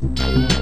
Thank you.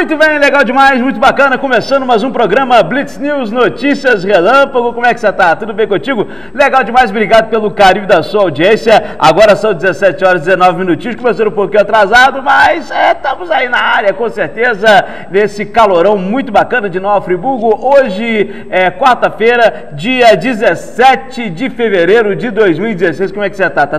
Muito bem, legal demais, muito bacana. Começando mais um programa Blitz News Notícias Relâmpago. Como é que você tá? Tudo bem contigo? Legal demais, obrigado pelo carinho da sua audiência. Agora são 17 horas e 19 minutinhos, começando um pouquinho atrasado, mas é, estamos aí na área, com certeza, nesse calorão muito bacana de Nova Friburgo. Hoje é quarta-feira, dia 17 de fevereiro de 2016. Como é que você tá? Tá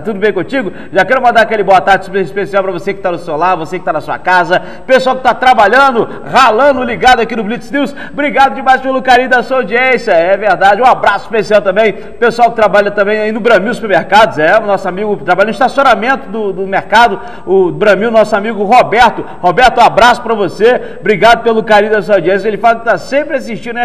tudo bem contigo? Já quero mandar aquele boa tarde especial para você que está no seu lar, você que está na sua casa, pessoal que está trabalhando ralando, ligado aqui no Blitz News. Obrigado demais pelo carinho da sua audiência, é verdade. Um abraço especial também, pessoal que trabalha também aí no Bramil Supermercados, é, o nosso amigo trabalha no estacionamento do, do mercado, o Bramil, nosso amigo Roberto. Roberto, um abraço para você, obrigado pelo carinho da sua audiência. Ele fala que está sempre assistindo a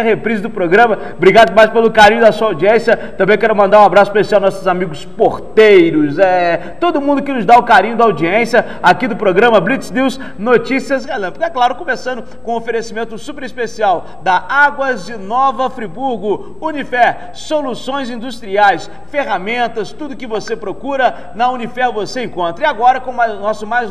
reprise do programa, obrigado demais pelo carinho da sua audiência. Também quero mandar um abraço especial aos nossos amigos porteiros, é, todo mundo que nos dá o carinho da audiência aqui do programa Blitz News Notícias. É claro, começando começando com um oferecimento super especial da Águas de Nova Friburgo, Unifer, soluções industriais, ferramentas, tudo que você procura na Unifer você encontra. E agora com o nosso mais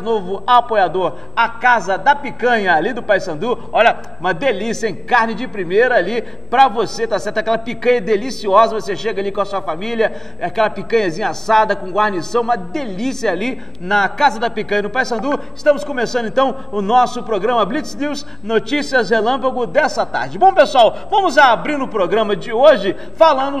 novo apoiador, a Casa da Picanha, ali do Paysandu. Olha, uma delícia, em carne de primeira ali para você, tá certo? Aquela picanha deliciosa, você chega ali com a sua família, aquela picanhazinha assada com guarnição, uma delícia ali na Casa da Picanha no Paysandu. Estamos começando então o nosso programa Blitz News notícias relâmpago dessa tarde. Bom, pessoal, vamos abrir o programa de hoje falando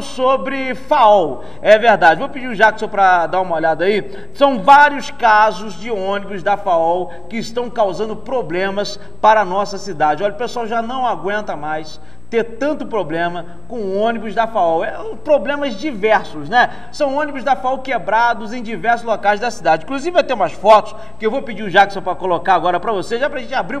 sobre FAOL. É verdade, vou pedir o Jackson para dar uma olhada aí. São vários casos de ônibus da FAOL que estão causando problemas para a nossa cidade. Olha, o pessoal já não aguenta mais ter tanto problema com ônibus da FAO. É, problemas diversos, né? São ônibus da FAO quebrados em diversos locais da cidade. Inclusive, vai ter umas fotos que eu vou pedir o Jackson para colocar agora para você, já para a gente abrir o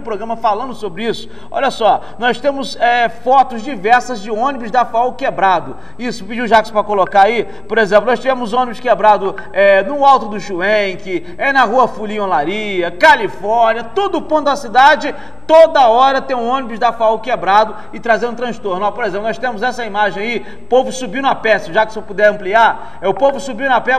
programa falando sobre isso. Olha só, nós temos é, fotos diversas de ônibus da FAO quebrado. Isso, pediu o Jackson para colocar aí. Por exemplo, nós temos ônibus quebrado é, no alto do Chuenque, é na rua Fulinho Laria, Califórnia, todo o ponto da cidade, toda hora tem um ônibus da FAO quebrado e trazendo transtorno. Ó, por exemplo, nós temos essa imagem aí, povo subindo a pé, já que se eu puder ampliar, é o povo subindo a pé,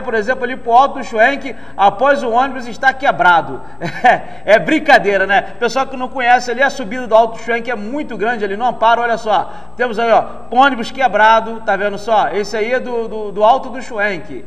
por exemplo, ali para o alto do Schwenk, após o ônibus estar quebrado. É, é, brincadeira, né? Pessoal que não conhece ali, a subida do alto do Schwenk é muito grande ali, não amparo, olha só. Temos aí, ó, ônibus quebrado, tá vendo só? Esse aí é do, do, do alto do Schwenk.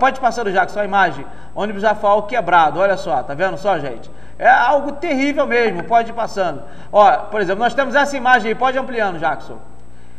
Pode passar o Jackson, a imagem. Ônibus da FAO quebrado, olha só, tá vendo só, gente? É algo terrível mesmo, pode ir passando. Ó, por exemplo, nós temos essa imagem aí, pode ampliando, Jackson.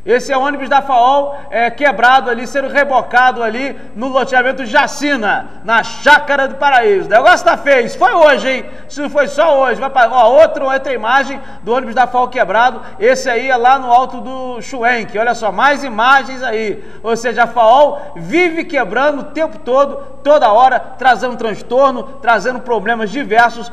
Esse é o ônibus da FAOL é, quebrado ali, sendo rebocado ali no loteamento Jacina, na Chácara do Paraíso. O negócio tá feio. Foi hoje, hein? Se não foi só hoje. Vai pra, ó, outra, outra imagem do ônibus da FAOL quebrado. Esse aí é lá no alto do Chuenque. Olha só, mais imagens aí. Ou seja, a FAOL vive quebrando o tempo todo, toda hora, trazendo transtorno, trazendo problemas diversos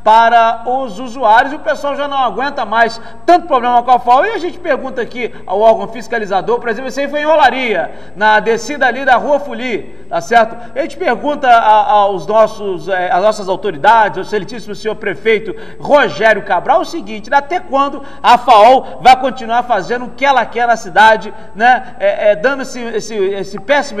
para os usuários. E o pessoal já não aguenta mais tanto problema com a FAOL. E a gente pergunta aqui ao órgão fiscal fiscalizador, por exemplo, isso aí foi em Olaria, na descida ali da Rua Fuli, tá certo? A gente pergunta aos nossos, é, às nossas autoridades, ao excelentíssimo senhor prefeito Rogério Cabral, o seguinte, né, até quando a FAOL vai continuar fazendo o que ela quer na cidade, né, é, é, dando esse, esse, esse péssimo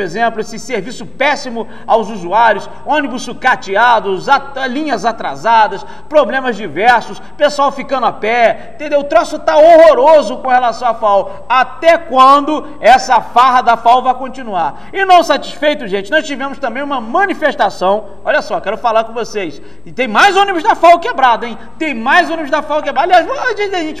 exemplo, esse serviço péssimo aos usuários, ônibus sucateados, at linhas atrasadas, problemas diversos, pessoal ficando a pé, entendeu? O troço tá horroroso com relação à FAO. Até quando essa farra da FAO vai continuar. E não satisfeito, gente, nós tivemos também uma manifestação. Olha só, quero falar com vocês. E tem mais ônibus da FAO quebrado, hein? Tem mais ônibus da FAO quebrado. Aliás, antes da gente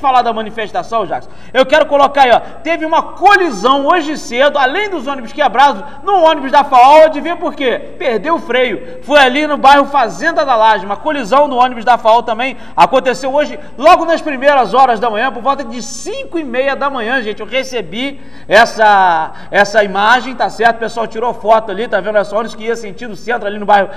falar da manifestação, Jackson, eu quero colocar aí, ó. Teve uma colisão hoje cedo, além dos ônibus quebrados, no ônibus da FAO. Adivinha por quê? Perdeu o freio. Foi ali no bairro Fazenda da Laje. Uma colisão no ônibus da FAO também aconteceu hoje, logo nas primeiras horas da manhã, por volta de 5 e meia da manhã, gente. Eu recebi recebi essa, essa imagem, tá certo? O pessoal tirou foto ali, tá vendo? Essa ônibus que ia sentido centro ali no bairro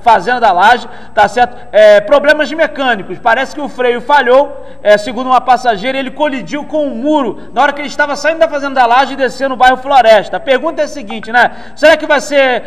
Fazenda da Laje, tá certo? É, problemas mecânicos, parece que o freio falhou, é, segundo uma passageira, ele colidiu com um muro na hora que ele estava saindo da Fazenda da Laje e descendo no bairro Floresta. A pergunta é a seguinte, né? Será que vai ser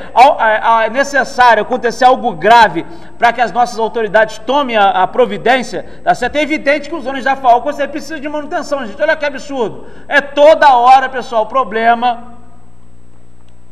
necessário acontecer algo grave para que as nossas autoridades tomem a, a providência? Tá certo? É evidente que os ônibus da FAO você precisa de manutenção, gente. Olha que absurdo. É toda hora, pessoal, problema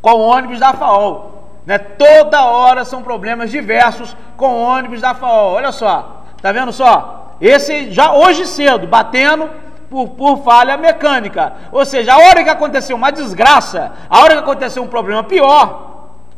com ônibus da FAO. Né? Toda hora são problemas diversos com ônibus da FAO. Olha só, tá vendo só? Esse já hoje cedo, batendo por, por falha mecânica. Ou seja, a hora que aconteceu uma desgraça, a hora que aconteceu um problema pior,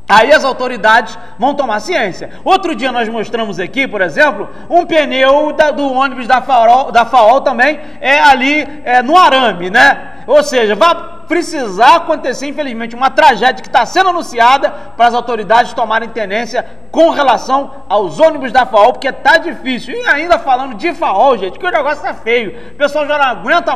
Aí as autoridades vão tomar ciência. Outro dia nós mostramos aqui, por exemplo, um pneu da, do ônibus da FAO, da FAO também é ali é, no arame, né? Ou seja, vai precisar acontecer, infelizmente, uma tragédia que está sendo anunciada para as autoridades tomarem tenência com relação aos ônibus da FAO, porque está difícil. E ainda falando de FAO, gente, que o negócio está feio. O pessoal já não aguenta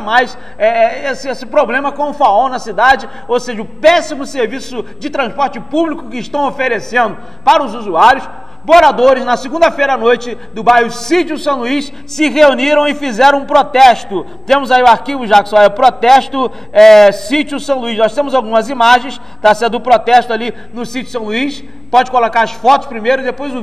mais é, é, esse, esse problema com o FAO na cidade, ou seja, o péssimo serviço de transporte público que estão oferecendo para os usuários. Moradores, na segunda-feira à noite, do bairro Sítio São Luís, se reuniram e fizeram um protesto. Temos aí o arquivo, Jackson, é protesto é, Sítio São Luís. Nós temos algumas imagens, tá sendo do protesto ali no Sítio São Luís. Pode colocar as fotos primeiro e depois o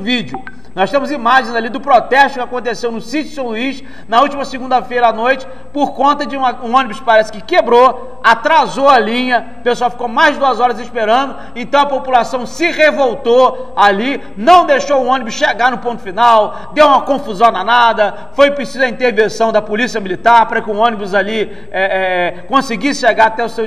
vídeo. Nós temos imagens ali do protesto que aconteceu no sítio São Luís na última segunda-feira à noite, por conta de uma, um ônibus parece que quebrou, atrasou a linha, o pessoal ficou mais de duas horas esperando, então a população se revoltou ali, não deixou o ônibus chegar no ponto final, deu uma confusão danada, foi preciso a intervenção da polícia militar para que o ônibus ali é, é, conseguisse chegar até o seu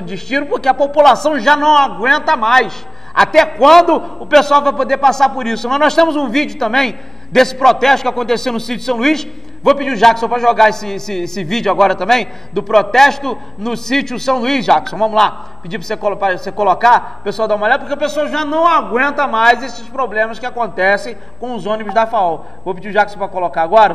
destino, porque a população já não aguenta mais. Até quando o pessoal vai poder passar por isso? Mas nós temos um vídeo também desse protesto que aconteceu no sítio São Luís. Vou pedir o Jackson para jogar esse, esse, esse, vídeo agora também, do protesto no sítio São Luís, Jackson. Vamos lá. Pedir para você, você colocar, o pessoal dar uma olhada, porque o pessoal já não aguenta mais esses problemas que acontecem com os ônibus da FAO. Vou pedir o Jackson para colocar agora,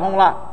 vamos lá.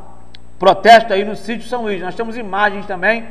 Protesto aí no sítio São Luís. Nós temos imagens também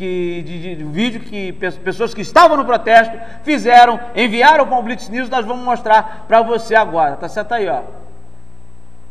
que, de, de, vídeo que pessoas que estavam no protesto fizeram, enviaram para o Blitz News, nós vamos mostrar para você agora. Tá certo aí, ó.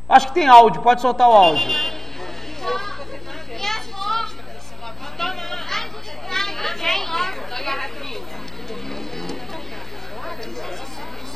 Acho que tem áudio, pode soltar o áudio.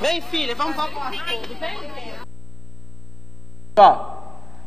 Vem, filha, vamos para o Ó,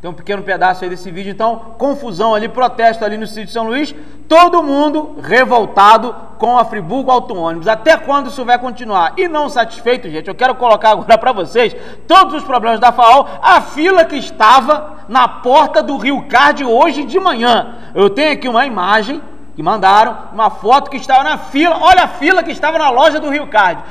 tem um pequeno pedaço aí desse vídeo, então, confusão ali, protesto ali no sítio de São Luís, todo mundo revoltado com a Friburgo Auto Ônibus. Até quando isso vai continuar? E não satisfeito, gente, eu quero colocar agora para vocês todos os problemas da FAO, a fila que estava na porta do Rio Card hoje de manhã. Eu tenho aqui uma imagem que mandaram uma foto que estava na fila. Olha a fila que estava na loja do Rio Card.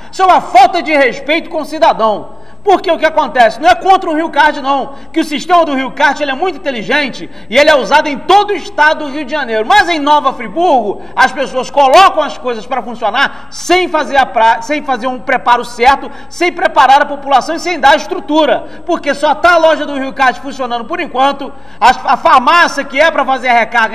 Isso é uma falta de respeito com o cidadão. Porque o que acontece? Não é contra o Rio Card, não. Que o sistema do Rio Card ele é muito inteligente e ele é usado em todo o estado do Rio de Janeiro. Mas em Nova Friburgo, as pessoas colocam as coisas para funcionar sem fazer, a pra... sem fazer um preparo certo, sem preparar a população e sem dar a estrutura. Porque só está a loja do Rio Card funcionando por enquanto, a farmácia que é para fazer a recarga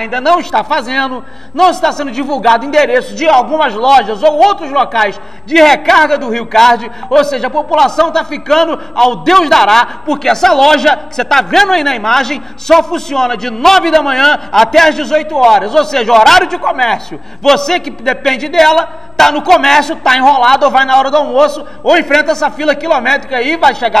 ainda não está fazendo, não está sendo divulgado endereço de algumas lojas ou outros locais de recarga do Rio Card, ou seja, a população está ficando ao Deus dará, porque essa loja que você está vendo aí na imagem só funciona de 9 da manhã até as 18 horas, ou seja, horário de comércio. Você que depende dela, está no comércio, está enrolado, ou vai na hora do almoço, ou enfrenta essa fila quilométrica aí, vai chegar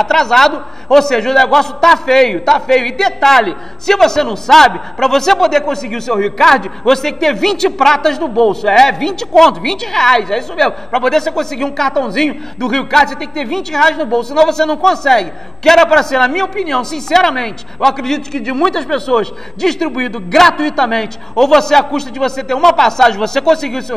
atrasado, ou seja, o negócio tá feio, tá feio. E detalhe, se você não sabe, para você poder conseguir o seu Ricard, você tem que ter 20 pratas no bolso, é 20 conto, 20 reais, é isso mesmo. Para poder você conseguir um cartãozinho do Rio Card, você tem que ter 20 reais no bolso, senão você não consegue. O que era para ser, na minha opinião, sinceramente, eu acredito que de muitas pessoas, distribuído gratuitamente, ou você, à custa de você ter uma passagem, você conseguiu o seu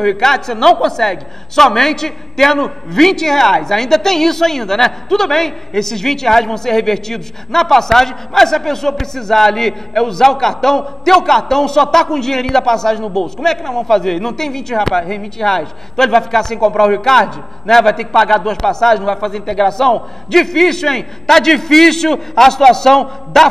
Ricard, você não consegue, somente tendo 20 reais. Ainda tem isso ainda, né? Tudo bem, esses 20 reais vão ser revertidos na passagem, mas se a pessoa precisar ali é usar o cartão, ter o cartão, só tá com o dinheirinho da passagem no bolso. Como é que nós vamos fazer? Não tem 20 reais, 20 reais. Então ele vai ficar sem comprar o Ricard, né? Vai ter que pagar duas passagens, não vai fazer integração. Difícil Difícil, hein? Tá difícil a situação da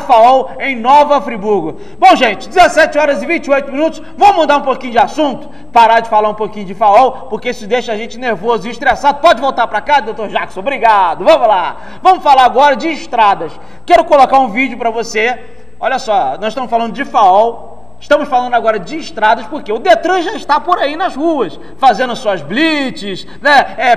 FAOL em Nova Friburgo. Bom, gente, 17 horas e 28 minutos. Vamos mudar um pouquinho de assunto, parar de falar um pouquinho de FAOL, porque isso deixa a gente nervoso e estressado. Pode voltar para cá, doutor Jackson? Obrigado. Vamos lá. Vamos falar agora de estradas. Quero colocar um vídeo para você. Olha só, nós estamos falando de FAOL, Estamos falando agora de estradas, porque o Detran já está por aí nas ruas, fazendo suas blitz, né, é,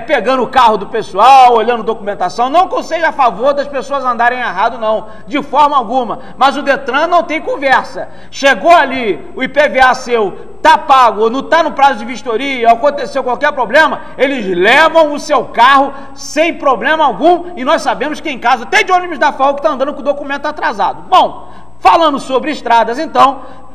pegando o carro do pessoal, olhando documentação. Não que eu seja a favor das pessoas andarem errado, não, de forma alguma. Mas o Detran não tem conversa. Chegou ali, o IPVA seu está pago não está no prazo de vistoria, aconteceu qualquer problema, eles levam o seu carro sem problema algum e nós sabemos que em casa tem de ônibus da FAO que está andando com o documento atrasado. Bom, falando sobre estradas, então,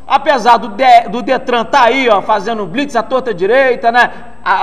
apesar do, de, do Detran estar tá aí, ó, fazendo blitz à torta direita, né?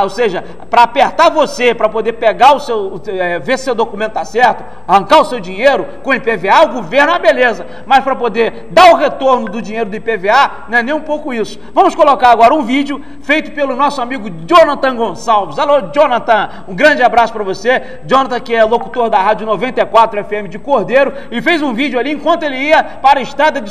Ou seja, para apertar você, para poder pegar o seu, é, ver se seu documento está certo, arrancar o seu dinheiro com IPVA, o governo é uma beleza, mas para poder dar o retorno do dinheiro do IPVA, não é nem um pouco isso. Vamos colocar agora um vídeo feito pelo nosso amigo Jonathan Gonçalves. Alô, Jonathan, um grande abraço para você. Jonathan, que é locutor da Rádio 94 FM de Cordeiro, e fez um vídeo ali enquanto ele ia para a estrada de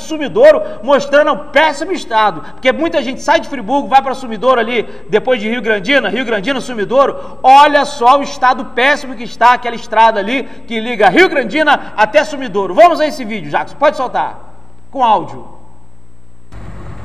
Sumidouro, mostrando o péssimo estado, porque muita gente sai de Friburgo, vai para Sumidouro ali, depois de Rio Grandino, Grandina, Rio Grandina, Sumidouro, olha só o estado péssimo que está aquela estrada ali que liga Rio Grandina até Sumidouro. Vamos a esse vídeo, Jacques, pode soltar, com áudio.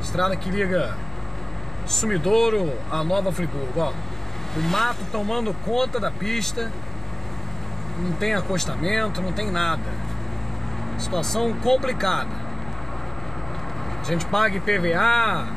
Estrada que liga Sumidouro a Nova Friburgo, ó. O mato tomando conta da pista, não tem acostamento, não tem nada. Situação complicada. A gente paga IPVA,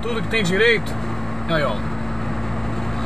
tudo que tem direito. Aí, ó.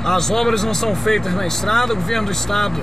As obras não são feitas na estrada, o governo do estado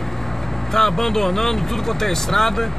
está abandonando tudo quanto é estrada.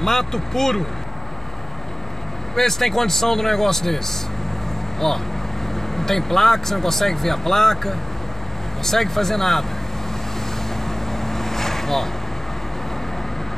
Mato puro. Vê se tem condição do negócio desse. Ó, não tem placa, você não consegue ver a placa, não consegue fazer nada. Ó,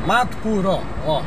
mato puro, ó, ó.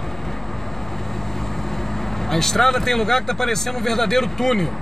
A estrada tem lugar que tá parecendo um verdadeiro túnel.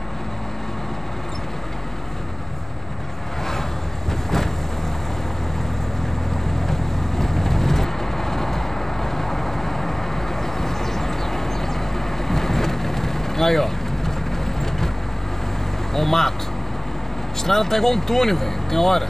Aí, ó. O mato. Estrada igual um túnel, velho. Tem hora.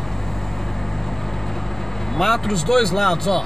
Mato dos dois lados, ó.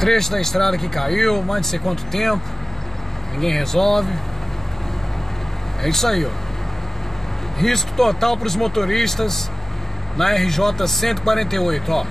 trecho da estrada que caiu, mais de sei quanto tempo ninguém resolve. É isso aí, ó. Risco total para os motoristas na RJ 148, ó.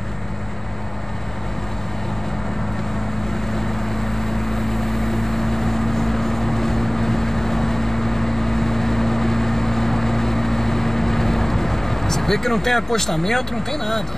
Você vê que não tem acostamento, não tem nada.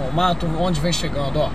Ó, o mato onde vem chegando, ó.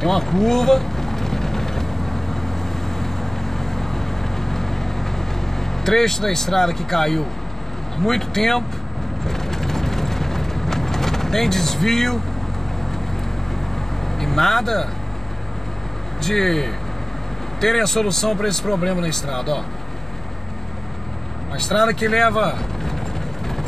Tem uma curva, trecho da estrada que caiu há muito tempo, tem desvio e nada de terem a solução para esse problema na estrada, ó. Uma estrada que leva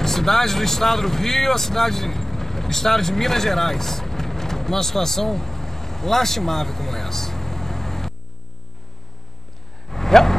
a cidade do estado do Rio a cidade do estado de Minas Gerais. Uma situação lastimável como essa.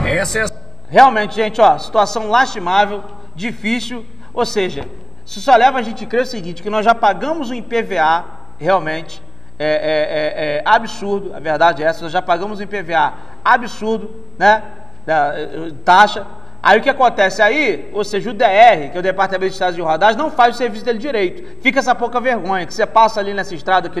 Essa é a Realmente, gente, ó, situação lastimável, difícil, ou seja, isso só leva a gente a crer o seguinte, que nós já pagamos um IPVA, realmente, é, é, é, é absurdo, a verdade é essa, nós já pagamos um IPVA absurdo, né, da, eh, taxa, Aí o que acontece aí, ou seja, o DR, que é o Departamento de Estradas de Rodagem, não faz o serviço dele direito. Fica essa pouca vergonha, que você passa ali nessa estrada que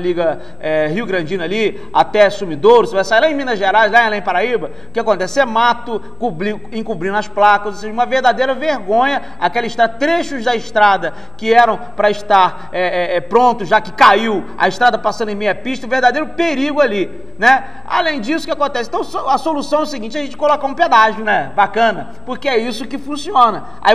liga é, Rio Grandino ali até Sumidouro, você vai sair lá em Minas Gerais, lá em Paraíba, o que acontece? É mato cobri, encobrindo as placas, ou seja, uma verdadeira vergonha aquela estrada, trechos da estrada que eram para estar é, é, é, prontos, já que caiu, a estrada passando em meia pista, um verdadeiro perigo ali, né? Além disso, o que acontece? Então a solução é o seguinte, a gente coloca um pedágio, né? Bacana, porque é isso que funciona. Aí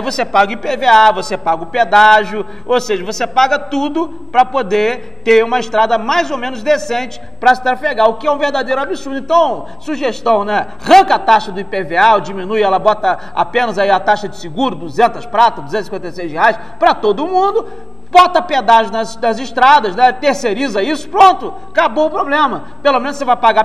você paga IPVA, você paga o pedágio, ou seja, você paga tudo para poder ter uma estrada mais ou menos decente para se trafegar, o que é um verdadeiro absurdo. Então, sugestão, né? Arranca a taxa do IPVA, ou diminui, ela bota apenas aí a taxa de seguro, 200 prata, 256 reais, para todo mundo, bota pedágio nas, nas estradas, né? terceiriza isso, pronto, acabou o problema. Pelo menos você vai pagar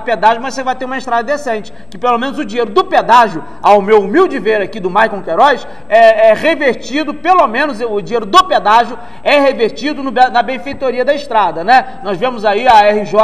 pedágio, mas você vai ter uma estrada decente. Que pelo menos o dinheiro do pedágio, ao meu humilde ver aqui do Maicon Queiroz, é, é revertido, pelo menos o dinheiro do pedágio é revertido no, na benfeitoria da estrada, né? Nós vemos aí a RJ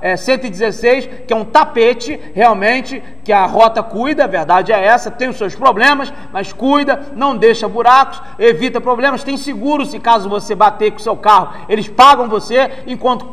é, 116, que é um tapete, realmente, que a rota cuida, a verdade é essa, tem os seus problemas, mas cuida, não deixa buracos, evita problemas, tem seguro se caso você você bater com o seu carro, eles pagam você, enquanto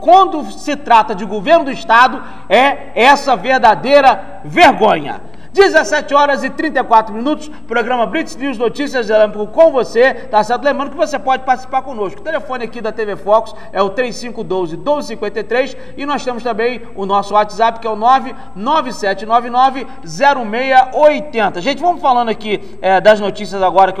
quando se trata de governo do Estado, é essa verdadeira vergonha. 17 horas e 34 minutos, programa Blitz News Notícias Relâmpago com você, tá certo? Lembrando que você pode participar conosco. O telefone aqui da TV Fox é o 3512 1253 e nós temos também o nosso WhatsApp que é o 99799 0680. Gente, vamos falando aqui é, das notícias agora que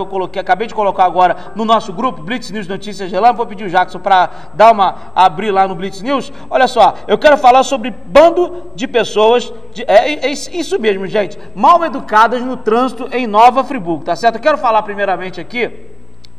eu coloquei, acabei de colocar agora no nosso grupo Blitz News Notícias Relâmpago. Vou pedir o Jackson para dar uma abrir lá no Blitz News. Olha só, eu quero falar sobre bando de pessoas, de, é, é isso mesmo, gente mal educadas no trânsito em Nova Friburgo, tá certo? Eu quero falar primeiramente aqui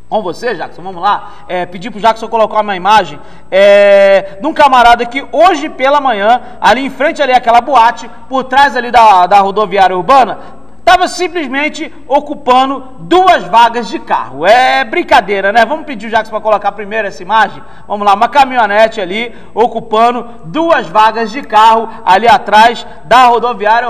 com você, Jackson, vamos lá, é, pedir para o Jackson colocar uma imagem é, de um camarada que hoje pela manhã, ali em frente ali aquela boate, por trás ali da, da rodoviária urbana, estava simplesmente ocupando duas vagas de carro. É brincadeira, né? Vamos pedir o Jackson para colocar primeiro essa imagem? Vamos lá, uma caminhonete ali ocupando duas vagas de carro ali atrás da rodoviária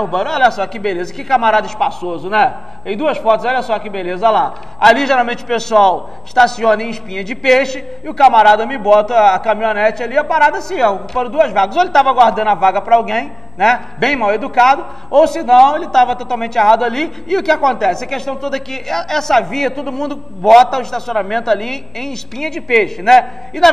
urbana. Olha só que beleza, que camarada espaçoso, né? Tem duas fotos, olha só que beleza, olha lá. Ali geralmente o pessoal estaciona em espinha de peixe e o camarada me bota a caminhonete ali, a parada assim, ó, ocupando duas vagas. Ou ele estava guardando a vaga para alguém, né? Bem mal educado, ou se não, ele estava totalmente errado ali. E o que acontece? A questão toda é que essa via, todo mundo bota o estacionamento ali em espinha de peixe, né? E na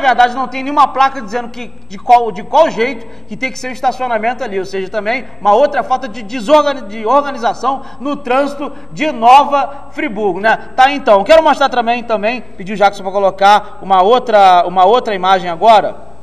verdade não tem nenhuma placa dizendo que de qual, de qual jeito que tem que ser o estacionamento ali, ou seja, também uma outra falta de, de organização no trânsito de Nova Friburgo, né? Tá então, quero mostrar também, também, pedir o Jackson para colocar uma outra, uma outra imagem agora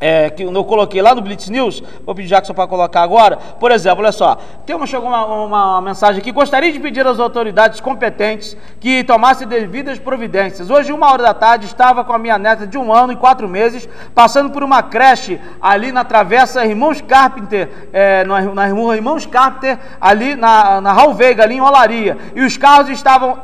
é, que eu coloquei lá no Blitz News, vou pedir Jackson para colocar agora. Por exemplo, olha só, tem uma, chegou uma, uma, mensagem aqui. Gostaria de pedir às autoridades competentes que tomassem devidas providências. Hoje, uma hora da tarde, estava com a minha neta de um ano e quatro meses, passando por uma creche ali na travessa Irmãos Carpenter, é, na, na rua Irmãos Carpenter, ali na, na Raul Veiga, ali em Olaria. E os carros estavam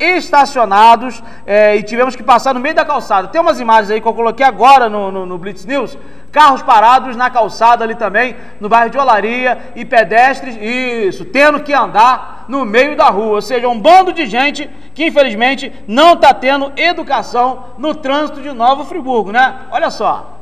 estacionados é, e tivemos que passar no meio da calçada. Tem umas imagens aí que eu coloquei agora no, no, no Blitz News carros parados na calçada ali também, no bairro de Olaria, e pedestres, isso, tendo que andar no meio da rua. Ou seja, um bando de gente que infelizmente não está tendo educação no trânsito de Nova Friburgo, né? Olha só.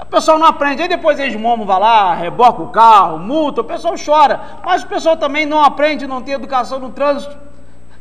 O pessoal não aprende, aí depois eles momos vai lá, reboca o carro, multa, o pessoal chora, mas o pessoal também não aprende, não tem educação no trânsito.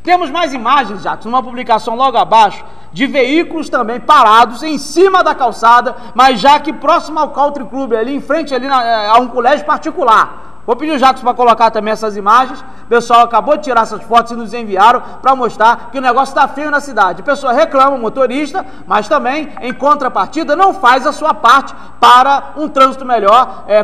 Temos mais imagens, Jackson, numa publicação logo abaixo, de veículos também parados em cima da calçada, mas já que próximo ao Country Club, ali em frente ali na, eh, a um colégio particular. Vou pedir o Jacques para colocar também essas imagens. O pessoal acabou de tirar essas fotos e nos enviaram para mostrar que o negócio está feio na cidade. A pessoa reclama, o motorista, mas também, em contrapartida, não faz a sua parte para um trânsito melhor, é,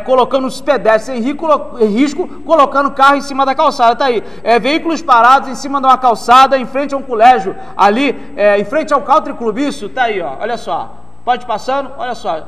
colocando os pedestres em risco, colocando carro em cima da calçada. Está aí. É, veículos parados em cima de uma calçada, em frente a um colégio, ali, é, em frente ao Country Club. Isso, está aí, ó. Olha só. Pode passando, olha só.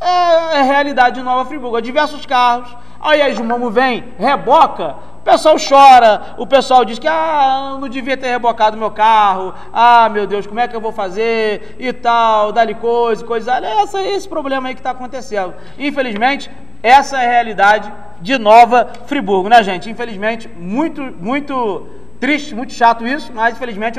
É, é realidade de Nova Friburgo. Diversos carros Aí a Jumamo vem, reboca, o pessoal chora, o pessoal diz que ah, não devia ter rebocado meu carro, ah, meu Deus, como é que eu vou fazer e tal, dá-lhe coisa, coisa, essa, esse problema aí que está acontecendo. Infelizmente, essa é a realidade de Nova Friburgo, né, gente? Infelizmente, muito, muito triste, muito chato isso, mas infelizmente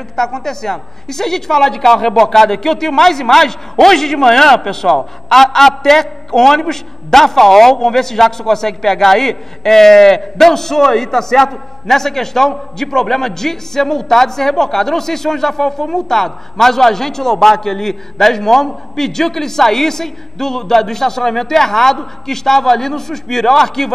é o que está acontecendo. E se a gente falar de carro rebocado aqui, eu tenho mais imagens. Hoje de manhã, pessoal, a, até ônibus da FAOL, vamos ver se Jackson consegue pegar aí, é, dançou aí, tá certo? Nessa questão de problema de ser multado e ser rebocado. Eu não sei se o ônibus da FAOL foi multado, mas o agente Lobac ali da Esmomo pediu que eles saíssem do, da, do estacionamento errado que estava ali no suspiro. É o arquivo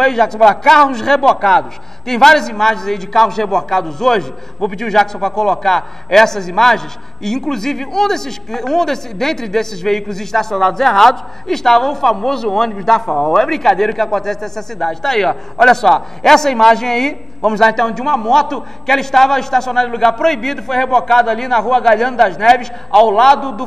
aí, Jackson, fala, carros rebocados. Tem várias imagens aí de carros rebocados hoje. Vou pedir o Jackson para colocar essas imagens. E inclusive um desses, um desse, dentre desses veículos estacionados errados estava o famoso ônibus da FAO. É brincadeira o que acontece nessa cidade. Tá aí, ó. Olha só. Essa imagem aí, vamos lá então, de uma moto que ela estava estacionada em lugar proibido, foi rebocada ali na rua Galhano das Neves, ao lado do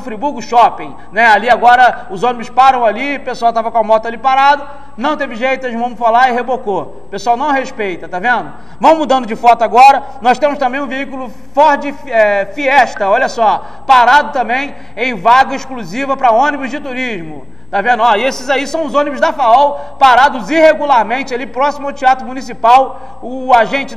Friburgo Shopping. Né? Ali agora os ônibus param ali, o pessoal estava com a moto ali parado, não teve jeito, eles vão falar e rebocou. O pessoal não respeita, tá vendo? Vamos mudando de foto agora. Nós temos também um veículo Ford é, Fiesta, olha só, parado também em vaga exclusiva para ônibus de turismo. Tá vendo? Ó, e esses aí são os ônibus da FAOL parados irregularmente ali próximo ao Teatro Municipal. O agente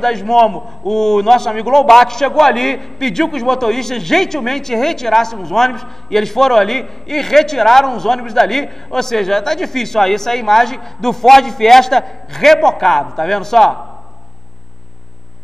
da Esmomo, o nosso amigo Loubac, chegou ali, pediu que os motoristas gentilmente retirassem os ônibus e eles foram ali e retiraram os ônibus dali. Ou seja, tá difícil. Ó, essa é a imagem do Ford Fiesta rebocado. Tá vendo só?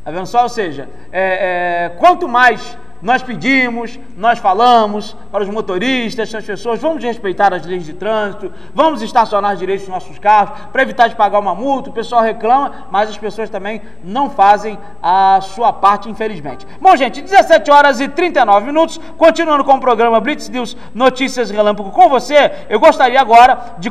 Tá vendo só? Ou seja, é, é, quanto mais nós pedimos, nós falamos para os motoristas, as pessoas, vamos respeitar as leis de trânsito, vamos estacionar direito os nossos carros, para evitar de pagar uma multa, o pessoal reclama, mas as pessoas também não fazem a sua parte, infelizmente. Bom, gente, 17 horas e 39 minutos, continuando com o programa Blitz News Notícias Relâmpago com você, eu gostaria agora de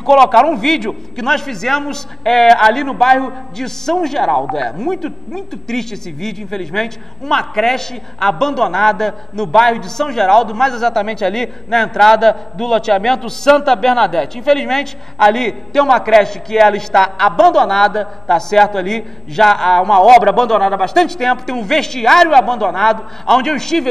colocar um vídeo que nós fizemos é, ali no bairro de São Geraldo. É muito, muito triste esse vídeo, infelizmente, uma creche abandonada no bairro de São Geraldo, mais exatamente ali na entrada do loteamento Santa Bernadette. Infelizmente, ali tem uma creche que ela está abandonada, tá certo ali, já há uma obra abandonada há bastante tempo, tem um vestiário abandonado, onde eu estive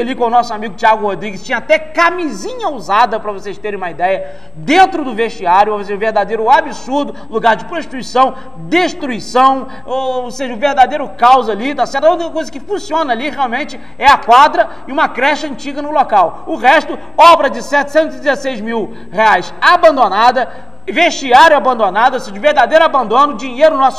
ali com o nosso amigo Tiago Rodrigues, tinha até camisinha usada, para vocês terem uma ideia, dentro do vestiário, ou seja, um verdadeiro absurdo, lugar de prostituição, destruição, ou seja, um verdadeiro caos ali, tá certo? A única coisa que funciona ali realmente é a quadra e uma creche antiga no local. O resto, obra de 716 mil reais abandonada, vestiário abandonado, de verdadeiro abandono, dinheiro nosso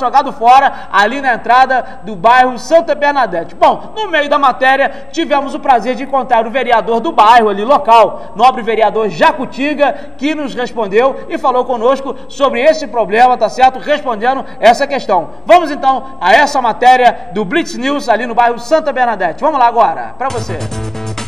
jogado fora, ali na entrada do bairro Santa Bernadette. Bom, no meio da matéria, tivemos o prazer de encontrar o vereador do bairro ali local, nobre vereador Jacutiga, que nos respondeu e falou conosco sobre esse problema, tá certo? Respondendo essa questão. Vamos então a essa matéria do Blitz News ali no bairro Santa Bernadette. Vamos lá agora, para você. Bom,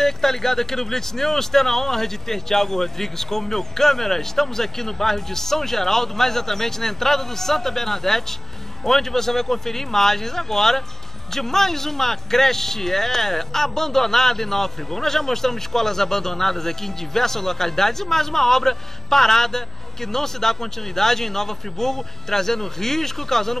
você que está ligado aqui no Blitz News, tendo a honra de ter Thiago Rodrigues como meu câmera. Estamos aqui no bairro de São Geraldo, mais exatamente na entrada do Santa Bernadette, onde você vai conferir imagens agora de mais uma creche é, abandonada em Friburgo. Nós já mostramos escolas abandonadas aqui em diversas localidades e mais uma obra parada que não se dá continuidade em Nova Friburgo, trazendo risco, causando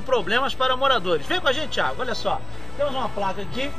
problemas para moradores. Vem com a gente, Thiago, olha só. Temos uma placa aqui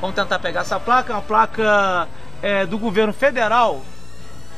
Vamos tentar pegar essa placa, uma placa é, do governo federal,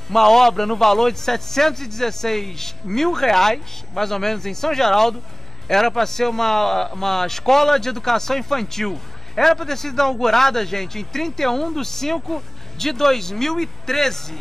uma obra no valor de 716 mil reais, mais ou menos em São Geraldo, era para ser uma, uma escola de educação infantil. Era para ter sido inaugurada, gente, em 31 de 5 de 2013.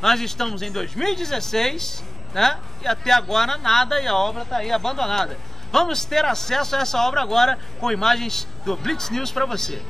Nós estamos em 2016, né? E até agora nada e a obra está aí abandonada. Vamos ter acesso a essa obra agora com imagens do Blitz News para você.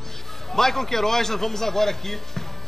Maicon Queiroz, nós vamos agora aqui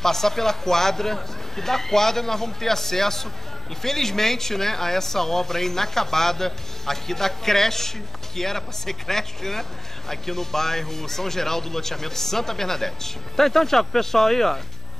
passar pela quadra e da quadra nós vamos ter acesso, infelizmente, né, a essa obra inacabada aqui da creche, que era para ser creche, né, aqui no bairro São Geraldo, loteamento Santa Bernadette. Tá então, Thiago, pessoal aí, ó,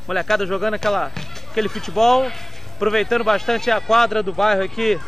molecada jogando aquela, aquele futebol, aproveitando bastante a quadra do bairro aqui,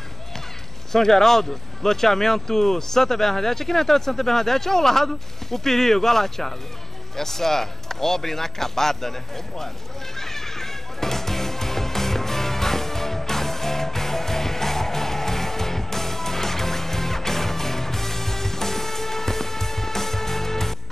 São Geraldo, loteamento Santa Bernadette. Aqui na entrada de Santa Bernadette, ao lado, o perigo. Olha lá, Thiago. Essa obra inacabada, né? Vamos.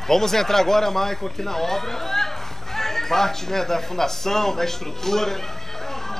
Vamos entrar agora, Michael, aqui na obra. Parte né, da fundação, da estrutura.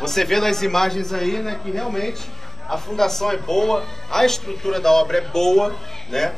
Você vê nas imagens aí, né, que realmente a fundação é boa, a estrutura da obra é boa, né?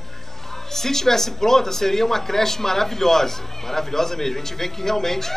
Se tivesse pronta, seria uma creche maravilhosa, maravilhosa mesmo. A gente vê que realmente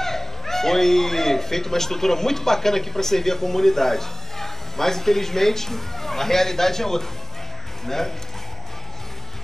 foi feita uma estrutura muito bacana aqui para servir a comunidade. Mas infelizmente a realidade é outra, né?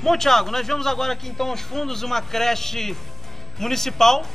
Bom, Thiago, nós vemos agora aqui então aos fundos uma creche municipal,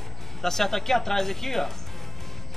tá certo aqui atrás aqui, ó.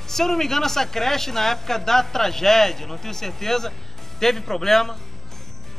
Se eu não me engano, essa creche na época da tragédia, não tenho certeza, teve problema.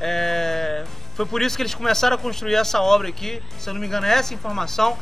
É... Foi por isso que eles começaram a construir essa obra aqui. Se eu não me engano, é essa informação.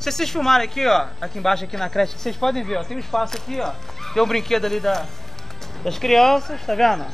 Se vocês filmarem aqui, ó, aqui embaixo, aqui na creche, vocês podem ver, ó, tem um espaço aqui, ó. Tem um brinquedo ali da, das crianças, tá vendo?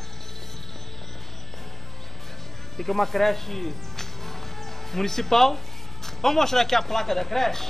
Tem aqui uma creche municipal. Vamos mostrar aqui a placa da creche.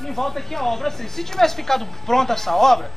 Em volta aqui a obra. Assim, se tivesse ficado pronta essa obra,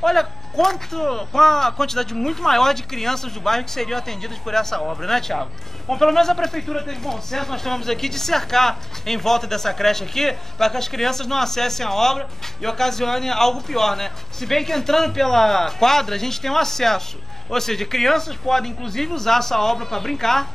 olha quanto, com a quantidade muito maior de crianças do bairro que seriam atendidas por essa obra, né, Thiago? Bom, pelo menos a prefeitura teve bom senso, nós estamos aqui de cercar em volta dessa creche aqui, para que as crianças não acessem a obra e ocasionem algo pior, né? Se bem que entrando pela quadra, a gente tem um acesso. Ou seja, crianças podem inclusive usar essa obra para brincar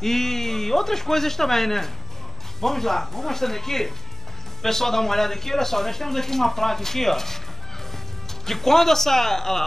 e outras coisas também, né? Vamos lá, vou mostrando aqui. O pessoal dá uma olhada aqui, olha só, nós temos aqui uma placa aqui, ó. De quando essa,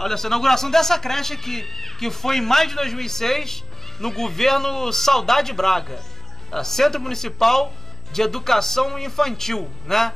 olha só, a inauguração dessa creche aqui, que foi em maio de 2006, no governo Saudade Braga, Centro Municipal de Educação Infantil, né?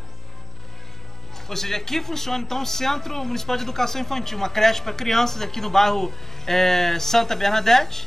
Ou seja, aqui funciona então o Centro Municipal de Educação Infantil, uma creche para crianças aqui no bairro é, Santa Bernadette.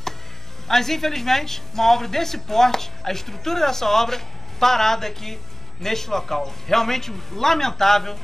Mas infelizmente, uma obra desse porte, a estrutura dessa obra parada aqui neste local. Realmente lamentável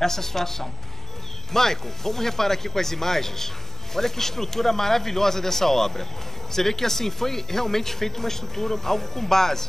essa situação. Michael, vamos reparar aqui com as imagens. Olha que estrutura maravilhosa dessa obra. Você vê que assim foi realmente feita uma estrutura, algo com base,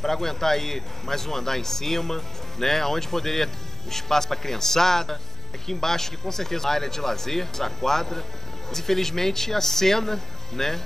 para aguentar aí mais um andar em cima, né? Onde poderia espaço para criançada. Aqui embaixo, que com certeza é uma área de lazer, a quadra. Mas infelizmente a cena, né?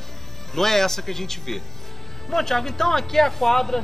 Não é essa que a gente vê. Bom, Thiago, então aqui é a quadra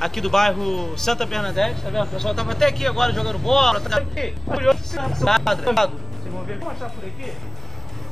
aqui do bairro Santa Bernadette, tá vendo? O pessoal tava até aqui agora jogando bola, tá aqui. Curioso quadra. Vocês vão ver, vou mostrar por aqui.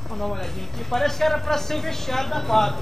Vamos dar uma olhadinha aqui. Parece que era para ser o vestiário da quadra.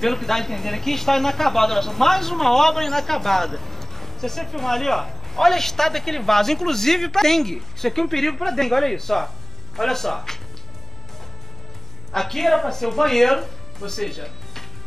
Pelo que dá a entender aqui, está inacabado. Olha só, mais uma obra inacabada. Se você filmar ali, ó, olha o estado daquele vaso, inclusive para dengue. Isso aqui é um perigo para dengue, olha isso, ó. Olha só. Aqui era para ser o banheiro, ou seja,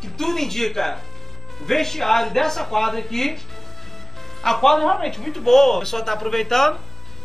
que tudo indica vestiário dessa quadra aqui. A quadra é realmente muito boa, o pessoal está aproveitando,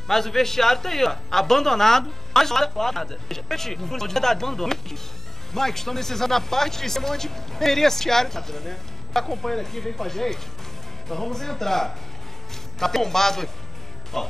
mas o vestiário está aí, ó, abandonado. Mas olha nada. abandono. Mike, estão precisando da parte de cima onde ser área, né? Tá acompanhando aqui, vem com a gente. Então vamos entrar. Tá arrombado aqui. Ó,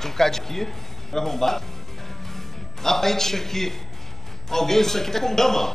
de um cadinho aqui, arrombado. Aparente aqui, alguém, isso aqui tá com cama, ó.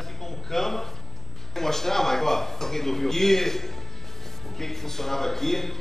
Aqui com cama. Vou mostrar, Mike, ó. Alguém dormiu aqui, o que que funcionava aqui.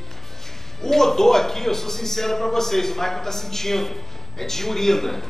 O odor aqui, eu sou sincero pra vocês, o Michael tá sentindo. É de urina.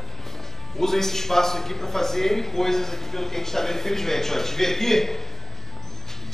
Usam esse espaço aqui para fazer coisas aqui pelo que a gente está vendo, infelizmente. Ó, gente vê aqui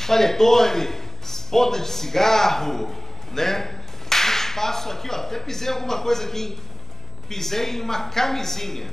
paletone, ponta de cigarro, né? Espaço aqui, ó. Até pisei alguma coisa aqui. Pisei em uma camisinha.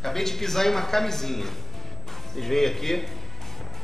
Acabei de pisar em uma camisinha. Vocês veem aqui.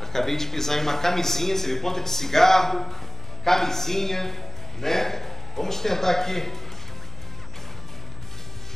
Acabei de pisar em uma camisinha. Você vê ponta de cigarro, camisinha, né? Vamos tentar aqui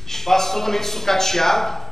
Espaço totalmente sucateado,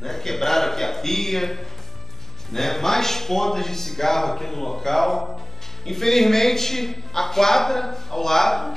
né? quebraram aqui a pia, né? mais pontas de cigarro aqui no local. Infelizmente, a quadra ao lado,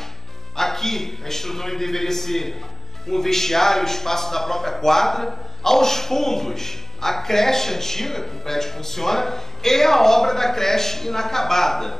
aqui a estrutura deveria ser um vestiário, o espaço da própria quadra. Aos fundos, a creche antiga, que o prédio funciona, e a obra da creche inacabada.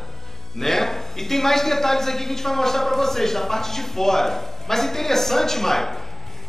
Né? E tem mais detalhes aqui que a gente vai mostrar para vocês, da parte de fora. Mas interessante, Maicon,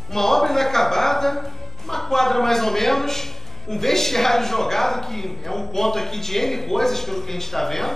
uma obra inacabada, uma quadra mais ou menos, um vestiário jogado, que é um ponto aqui de N coisas, pelo que a gente está vendo.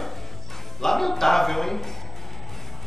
Lamentável, hein?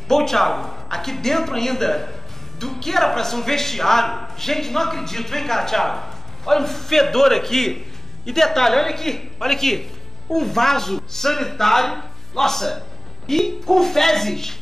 Bom, Thiago, aqui dentro ainda do que era para ser um vestiário. Gente, não acredito. Vem cá, Thiago. Olha um fedor aqui. E detalhe, olha aqui, olha aqui. Um vaso sanitário. Nossa, e com fezes.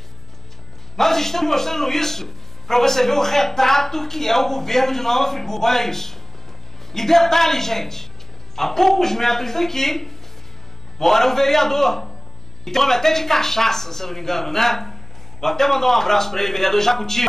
Nós estamos mostrando isso para você ver o retrato que é o governo de Nova Friburgo. Olha isso. E detalhe, gente. A poucos metros daqui mora um vereador. E tem nome até de cachaça, se eu não me engano, né? Vou até mandar um abraço para ele, vereador Jacuti.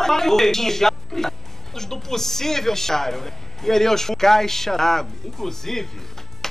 Do possível, Chário, né? E ali os caixa d'água. Inclusive,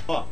ó.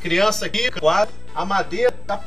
Criança aqui, quadro, a madeira tá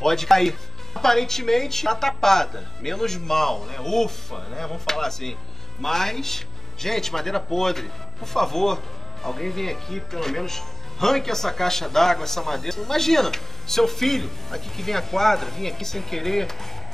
pode cair. Aparentemente tá tapada, menos mal, né? Ufa, né? Vamos falar assim. Mas, gente, madeira podre. Por favor, alguém vem aqui, pelo menos Arranque essa caixa d'água, essa madeira. Imagina, seu filho, aqui que vem a quadra, vem aqui sem querer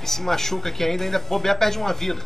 e se machuca aqui ainda, ainda bobear, perde uma vida.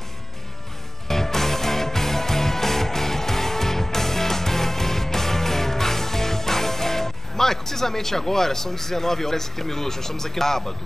Michael, precisamente agora são 19 horas e 30 minutos, nós estamos aqui no sábado.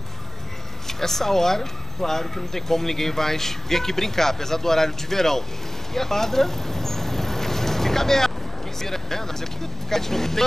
Essa hora, claro que não tem como ninguém mais vir aqui brincar, apesar do horário de verão. E a quadra fica aberta né? Mas aqui novo tem.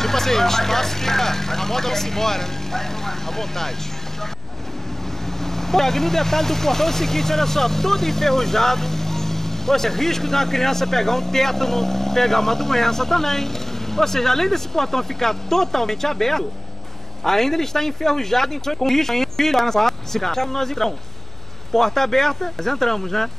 Tipo assim, o espaço fica. A moda não se embora, né? À vontade. Tiago, no detalhe do portão é o seguinte, olha só, tudo enferrujado. Ou seja, risco de uma criança pegar um tétano, pegar uma doença também. Ou seja, além desse portão ficar totalmente aberto, ainda ele está enferrujado com risco de se nós entramos. Porta aberta, nós entramos, né?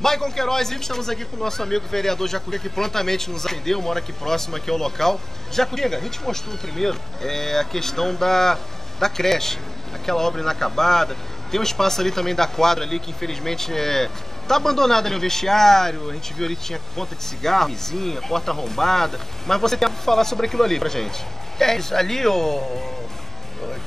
Maicon Queiroz, estamos aqui com o nosso amigo vereador Jacutinga, que prontamente nos atendeu, mora aqui próximo aqui ao local. Jacutinga, a gente mostrou primeiro é, a questão da, da creche, aquela obra inacabada. Tem um espaço ali também da quadra ali que infelizmente é, tá abandonado ali o vestiário, a gente viu ali tinha conta de cigarro, vizinha, porta arrombada. Mas você tem que falar sobre aquilo ali pra gente. É isso ali, ô, ô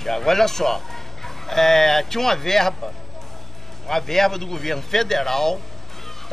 Tiago, olha só. É, tinha uma verba, uma verba do governo federal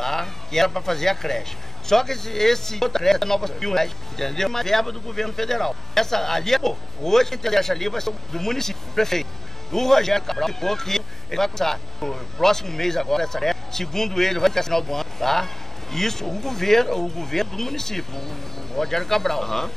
tá? Que era para fazer a creche. Só que esse, esse outra creche é nova mil reais, entendeu? Uma verba do governo federal. Essa ali, pô, hoje a creche ali vai ser do município, prefeito. Do Rogério Cabral, ficou que ele vai começar no próximo mês agora essa creche. Segundo ele, vai ter final do ano, tá? Isso, o governo, o governo do município, o, Rogério Cabral. Uhum.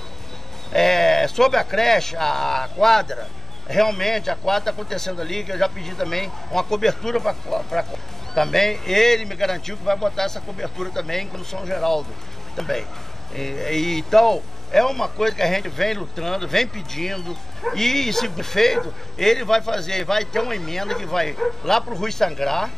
É, sobre a creche, a quadra, realmente a quadra está acontecendo ali, que eu já pedi também uma cobertura para também ele me garantiu que vai botar essa cobertura também no São Geraldo também. E, e, então, é uma coisa que a gente vem lutando, vem pedindo, e se feito, ele vai fazer, vai ter uma emenda que vai lá pro Rui Sangrar,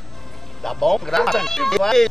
tá bom? Graças a vai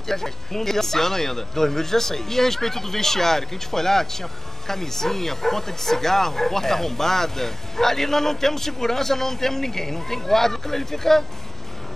esse ano ainda. 2016. E a respeito do vestiário, que a gente foi lá, tinha camisinha, ponta de cigarro, porta é. arrombada. Ali nós não temos segurança, não temos ninguém, não tem guarda, aquilo ali fica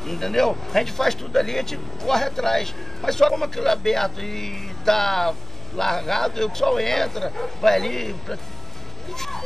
entendeu? A gente faz tudo ali, a gente corre atrás. Mas só como aquilo é aberto e tá largado, o pessoal entra, vai ali. Pra...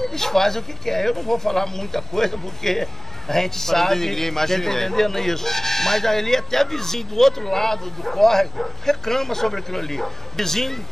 Eles fazem o que quer. Eu não vou falar muita coisa porque a gente Para sabe. Tá entendendo isso? Mas ali até vizinho do outro lado do córrego reclama sobre aquilo ali. Vizinho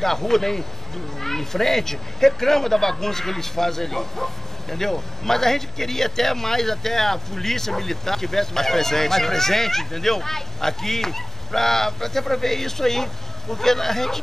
da rua, nem do, em frente, reclama da bagunça que eles fazem ali entendeu? Mas a gente queria até mais, até a polícia militar tivesse mais, mais presente, mais né? presente, entendeu? Aqui, pra, pra, até pra ver isso aí. Porque a gente,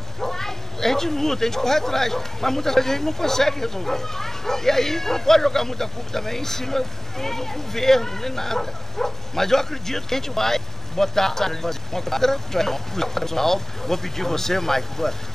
a gente luta, a gente corre atrás, mas muitas vezes a gente não consegue resolver. E aí não pode jogar muita culpa também em cima do, governo, nem nada. Mas eu acredito que a gente vai botar uma quadra, vou pedir você, Mike,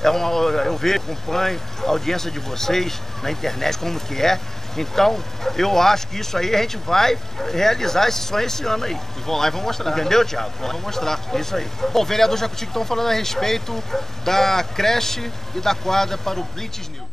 é uma, eu vejo, acompanho a audiência de vocês na internet, como que é, Então, eu acho que isso aí a gente vai realizar esse sonho esse ano aí. E vão lá e vão mostrar. Entendeu, Thiago? Vão lá e vão mostrar. Isso aí. Bom, vereador Jacutico, estão falando a respeito da creche e da quadra para o Blitz News.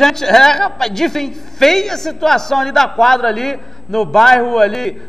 Gente, é, rapaz, difícil, feia a situação ali da quadra ali, no bairro ali.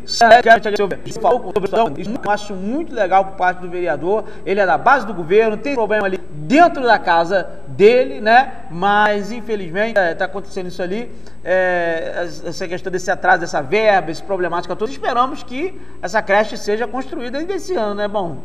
Falou sobre isso, eu acho muito legal por parte do vereador. Ele é da base do governo, tem problema ali dentro da casa dele, né? Mas infelizmente está é, acontecendo isso ali. É, essa questão desse atraso, dessa verba, esse problemática toda. Esperamos que essa creche seja construída ainda esse ano, né? Bom,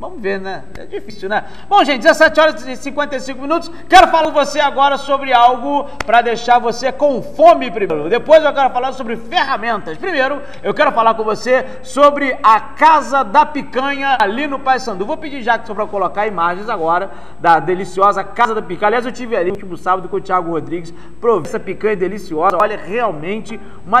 Vamos ver, né? É difícil, né? Bom, gente, 17 horas e 55 minutos. Quero falar com você agora sobre algo para deixar você com fome primeiro. Depois eu quero falar sobre ferramentas. Primeiro, eu quero falar com você sobre a Casa da Picanha ali no Pai Sandu. Vou pedir Jackson para colocar imagens agora da deliciosa Casa da Picanha. Aliás, eu tive ali no último sábado com o Thiago Rodrigues. Provei essa picanha deliciosa. Olha, realmente uma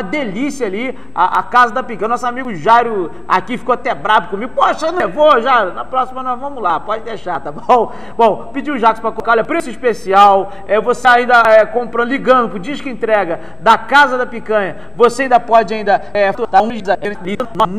delícia ali a, a Casa da Picanha. Nosso amigo Jairo aqui ficou até bravo comigo. Poxa, não levou, Jairo próxima nós vamos lá, pode deixar, tá bom? Bom, pediu o Jacques para colocar, olha, preço especial, é, você ainda é, comprando, ligando pro disco entrega da Casa da Picanha, você ainda pode ainda, é, tá um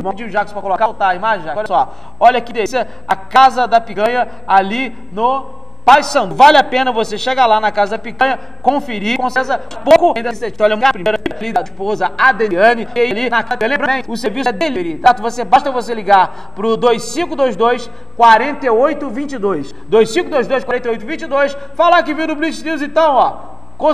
pediu o Jacques para colocar, tá, a imagem, olha só, olha que delícia, a Casa da Picanha ali no Pai Santo, vale a pena você chegar lá na Casa da Picanha, conferir, com certeza, pouco ainda se olha a primeira da esposa Adeliane, e ali na casa, lembrando, o serviço é delivery, tá? Você, basta você ligar pro 2522 4822, 2522 4822, falar que viu no Blitz News, então, ó, com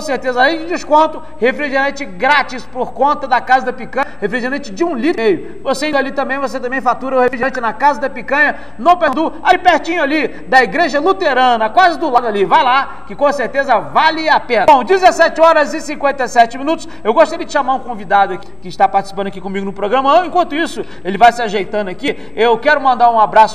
certeza, além de desconto, refrigerante grátis por conta da Casa da Picanha, refrigerante de um litro e meio. Você indo ali também, você também fatura o refrigerante na Casa da Picanha, no Perdu, aí pertinho ali da Igreja Luterana, quase do lado ali. Vai lá, que com certeza vale a pena. Bom, 17 horas e 57 minutos. Eu gostaria de chamar um convidado aqui, que está participando aqui comigo no programa. Enquanto isso, ele vai se ajeitando aqui. Eu quero mandar um abraço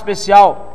especial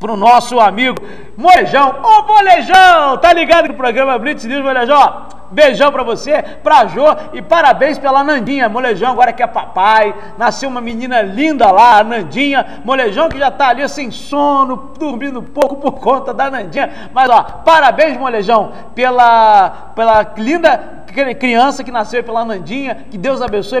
pro nosso amigo Molejão. Ô Molejão, tá ligado no programa Blitz News, Molejão? Beijão pra você, pra Jô e parabéns pela Nandinha. Molejão agora que é papai, nasceu uma menina linda lá, a Nandinha. Molejão que já tá ali sem sono, dormindo pouco por conta da Nandinha. Mas ó, parabéns, Molejão, pela, pela linda criança que nasceu pela Nandinha, que Deus abençoe,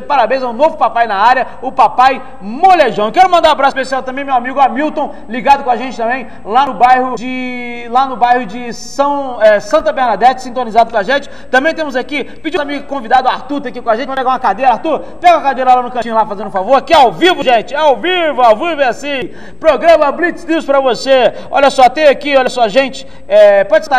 parabéns ao novo papai na área, o papai Molejão. Quero mandar um abraço especial também meu amigo Hamilton, ligado com a gente também, lá no bairro de lá no bairro de São é, Santa Bernadette, sintonizado com a gente. Também temos aqui, pediu um amigo convidado Arthur tá aqui com a gente, vai pegar uma cadeira, Arthur, pega a cadeira lá no cantinho lá, fazendo um favor, aqui é ao vivo, gente, é ao vivo, ao vivo é assim, programa Blitz News pra você, olha só, tem aqui, olha só, gente, é, pode estar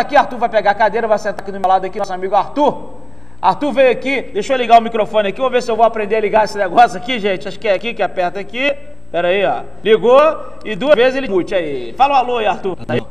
aqui, Arthur vai pegar a cadeira, vai sentar aqui do meu lado aqui, nosso amigo Arthur, Arthur veio aqui, deixa eu ligar o microfone aqui, vamos ver se eu vou aprender a ligar esse negócio aqui, gente. Acho que é aqui que aperta aqui. Pera aí, ó. Ligou e duas vezes ele mute aí. Fala um alô aí, Arthur. Aí,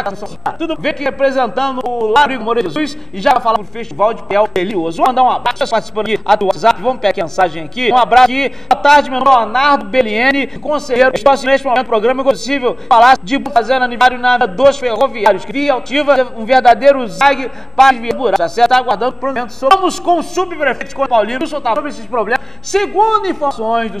tudo bem que representando o Lário Moreira Jesus e já falamos do Festival de Pel Delioso. Vou mandar um abraço participando aqui do WhatsApp. Vamos pegar aqui a mensagem aqui. Um abraço aqui. Boa tarde, meu nome é Leonardo Beliene, conselheiro. Estou assim neste momento programa é possível falar de fazer aniversário na dos ferroviários. Via altiva, um verdadeiro zag para viadurar. Já certo? Está aguardando por momento. Vamos com o subprefeito Paulino sobre esses problemas. Segundo informações do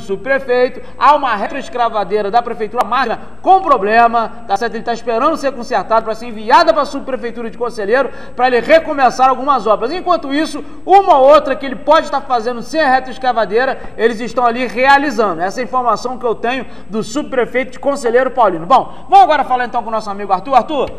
subprefeito, há uma retroescavação escravadeira da Prefeitura Máxima com problema, tá certo? Ele está esperando ser consertado para ser enviada para a subprefeitura de Conselheiro para ele recomeçar algumas obras. Enquanto isso, uma ou outra que ele pode estar fazendo sem a retroescavadeira, eles estão ali realizando. Essa é a informação que eu tenho do subprefeito de Conselheiro Paulino. Bom, vamos agora falar então com o nosso amigo Arthur. Arthur,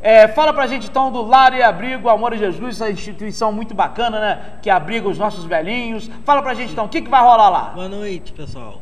é, fala pra gente então do Lar e Abrigo Amor de Jesus, essa instituição muito bacana, né? Que abriga os nossos velhinhos. Fala pra gente então, o que, que vai rolar lá? Boa noite, pessoal.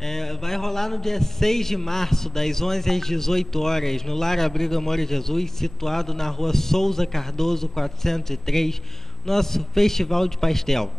É, vai rolar no dia 6 de março, das 11 às 18 horas, no Lar Abrigo Amor de Jesus, situado na rua Souza Cardoso 403, nosso Festival de Pastel.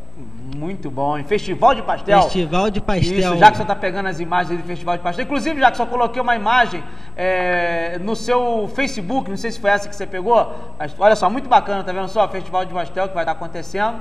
Muito bom, hein? Festival de Pastel. Festival de Pastel. Isso, já que você está pegando as imagens do Festival de Pastel. Inclusive, já que só coloquei uma imagem é, no seu Facebook, não sei se foi essa que você pegou, mas olha só, muito bacana, tá vendo só? Festival de Pastel que vai estar acontecendo.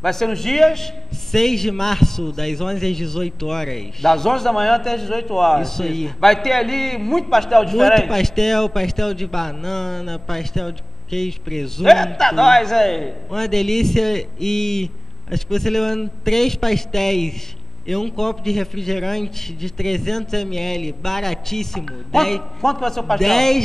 Vai ser nos dias? 6 de março, das 11 às 18 horas. Das 11 da manhã até as 18 horas. Isso aí. Vai ter ali muito pastel diferente? Muito pastel, pastel de banana, pastel de queijo, presunto. Eita, nós aí! Uma delícia e acho que você levando três pastéis e um copo de refrigerante de 300 ml, baratíssimo. Quanto, 10, quanto vai ser o pastel? 10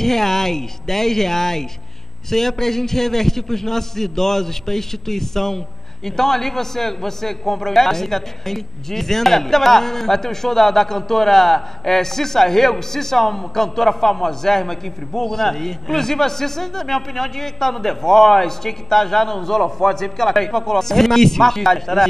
reais, 10 reais. Isso aí é pra gente revertir pros nossos idosos, pra instituição. Então ali você, você compra o ingresso Aí, de... dizendo ali, vai, vai ter o show da, da cantora é, Cissa Rego. Cissa é uma cantora famosérrima aqui em Friburgo, né? Aí, é. Inclusive a Cissa, na minha opinião, tinha que estar no The Voice, tinha que estar já nos holofotes aí, porque ela pra colocar. Marcada, né?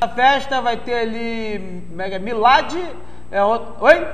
A festa vai ter ali Mega Milad. É outro... Oi?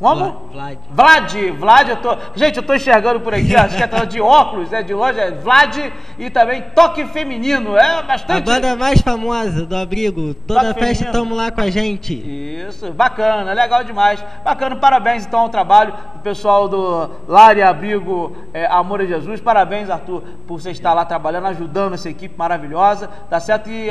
Como? Vlad. Vlad, Vlad, eu tô. Gente, eu tô enxergando por aqui, acho que é tela de óculos, né? De loja, é Vlad e também toque feminino. É A bastante. banda mais famosa do abrigo. Toda Toque festa feminino. tamo lá com a gente. Isso, bacana, legal demais. Bacana, parabéns então ao trabalho do pessoal do Lar e Abrigo é, Amor a Jesus. Parabéns, Arthur, por você estar lá trabalhando, ajudando essa equipe maravilhosa, tá certo? E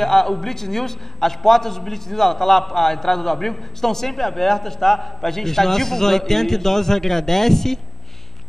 a- o Blitz News, as portas do Blitz News, ó, tá lá a entrada do abrigo, estão sempre abertas, tá? Pra gente estar nossos divulgando. 80 Isso. idosos agradecem.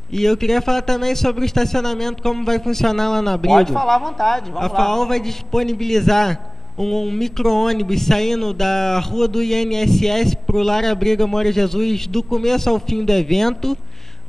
E eu queria falar também sobre o estacionamento, como vai funcionar lá no abrigo. Pode falar à vontade, A vamos lá. FAO vai disponibilizar um, um micro-ônibus saindo da rua do INSS para o Lar Abrigo Amor a Jesus do começo ao fim do evento.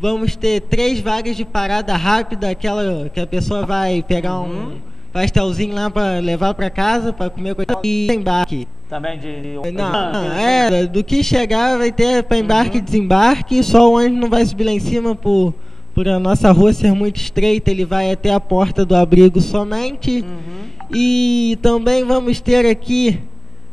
Vamos ter três vagas de parada rápida, aquela que a pessoa vai pegar Uhum. um pastelzinho lá para levar para casa, para comer coisa e embarque. Também de. Não, não, é, do que chegar vai ter para embarque e desembarque, só o ônibus não vai subir lá em cima por, por a nossa rua ser muito estreita, ele vai até a porta do abrigo somente. Uhum. E também vamos ter aqui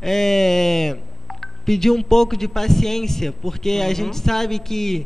é, pedir um pouco de paciência, porque a gente sabe que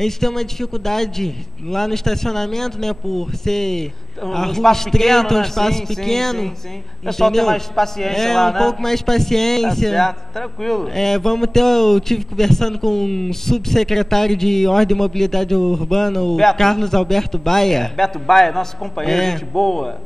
a gente tem uma dificuldade lá no estacionamento, né, por ser Um a rua estreita, um né? espaço Sim, sim, pequeno. sim, sim. O pessoal tem mais paciência é, lá, um né? pouco mais Tá paciência. certo, tranquilo. É, vamos ter, eu tive conversando com um subsecretário de Ordem e Mobilidade Urbana, o Beto. Carlos Alberto Baia. Beto Baia, nosso companheiro, É. gente boa.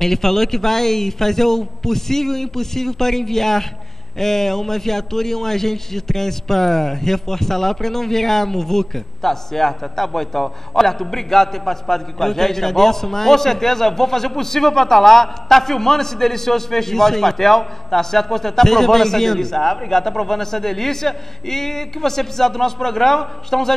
Ele falou que vai fazer o possível e o impossível para enviar é, uma viatura e um agente de trânsito para reforçar lá para não virar muvuca. Tá certo, tá bom então. Olha, Arthur, obrigado por ter participado aqui com a Eu que gente, tá bom? Maicon. Com certeza, vou fazer o possível pra estar lá. Tá filmando esse delicioso festival de pastel, tá certo? Com certeza, tá Seja provando essa delícia. Ah, obrigado, tá provando essa delícia. E que você precisar do nosso programa, estamos à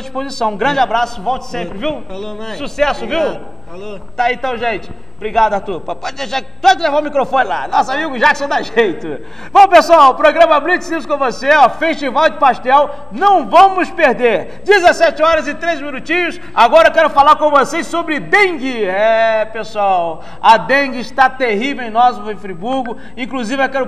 disposição. Um grande abraço, volte sempre, viu? Falou, Mike. Sucesso, Obrigado. viu? Falou. Tá aí então, gente. Obrigado, Arthur. Pode deixar, pode levar o microfone lá. Nosso amigo Jackson dá jeito. Bom, pessoal, programa Blitz News com você, ó, Festival de Pastel, não vamos perder. 17 horas e 3 minutinhos. Agora eu quero falar com vocês sobre dengue. É, pessoal, a dengue está terrível em nós, em Friburgo. Inclusive, eu quero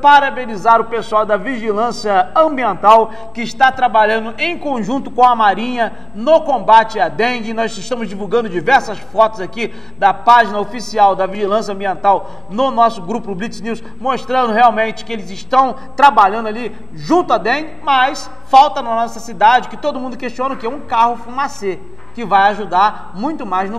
parabenizar o pessoal da Vigilância Ambiental que está trabalhando em conjunto com a Marinha no combate à dengue. Nós estamos divulgando diversas fotos aqui da página oficial da Vigilância Ambiental no nosso grupo Blitz News, mostrando realmente que eles estão trabalhando ali junto à dengue, mas falta na nossa cidade que todo mundo questiona que é um carro fumacê que vai ajudar muito mais no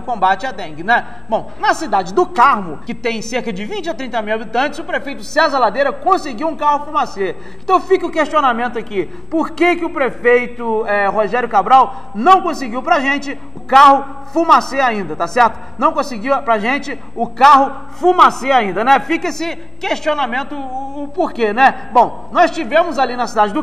combate à dengue, né? Bom, na cidade do Carmo, que tem cerca de 20 a 30 mil habitantes, o prefeito César Ladeira conseguiu um carro fumacê. Então fica o questionamento aqui: por que, que o prefeito eh, Rogério Cabral não conseguiu pra gente o carro fumacê ainda, tá certo? Não conseguiu pra gente carro fumacê ainda, né? Fica esse questionamento, o, o porquê, né? Bom, nós tivemos ali na cidade do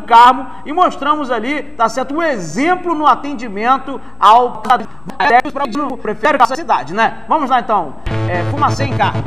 Carmo e mostramos ali, tá certo, um exemplo no atendimento ao o prefeito da cidade, né? Vamos lá então, é, fumacê em carro.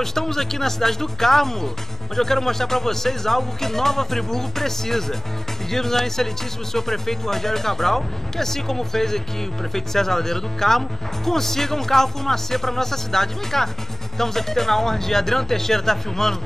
Pessoal, estamos aqui na cidade do Carmo, onde eu quero mostrar para vocês algo que Nova Friburgo precisa. Pedimos ao excelentíssimo senhor prefeito Rogério Cabral, que assim como fez aqui o prefeito César Ladeira do Carmo, consiga um carro fumacê para nossa cidade. Vem cá, estamos aqui tendo a honra de Adriano Teixeira estar filmando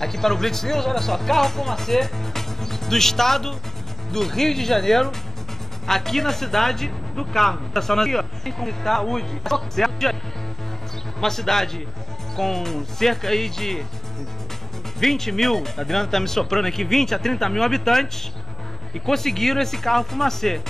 aqui para o Blitz News. Olha só, carro fumacê do estado do Rio de Janeiro, aqui na cidade do Carmo. Tá só aqui, ó, tá hoje. Uma cidade com cerca aí de 20 mil, a Adriana tá me soprando aqui, 20 a 30 mil habitantes e conseguiram esse carro fumacê.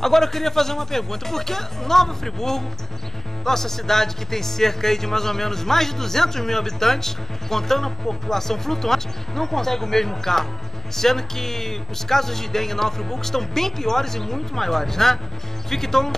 Agora eu queria fazer uma pergunta, por que Nova Friburgo, nossa cidade que tem cerca de mais ou menos mais de 200 mil habitantes, contando a população flutuante, não consegue o mesmo carro? Sendo que os casos de dengue em Nova Friburgo estão bem piores e muito maiores, né? Fica então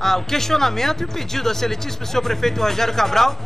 ah, o questionamento e o pedido ao excelentíssimo senhor prefeito Rogério Cabral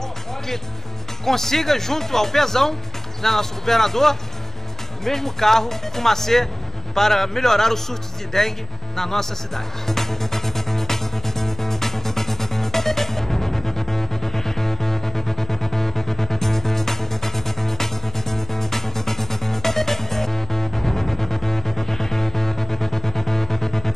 que consiga, junto ao Pezão, né, nosso governador, o mesmo carro Fumacê para melhorar os surtos de dengue na nossa cidade.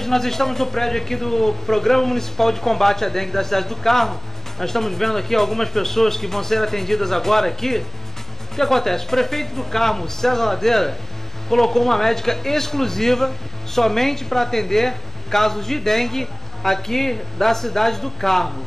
Gente, nós estamos no prédio aqui do Programa Municipal de Combate à Dengue da cidade do Carmo. Nós estamos vendo aqui algumas pessoas que vão ser atendidas agora aqui. O que acontece? O prefeito do Carmo, César Ladeira, colocou uma médica exclusiva somente para atender casos de dengue aqui da cidade do Carmo.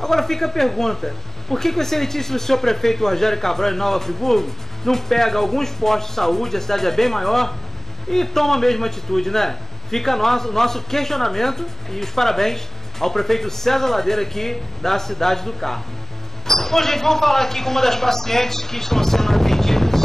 Agora fica a pergunta: por que, que o excelentíssimo senhor prefeito Rogério Cabral em Nova Friburgo não pega alguns postos de saúde, a cidade é bem maior, e toma a mesma atitude, né? Fica nosso, nosso questionamento e os parabéns ao prefeito César Ladeira aqui da cidade do Carmo. Bom, gente, vamos falar aqui com uma das pacientes que estão sendo atendidas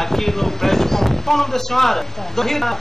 aqui no prédio. Qual o nome da senhora? Dorina.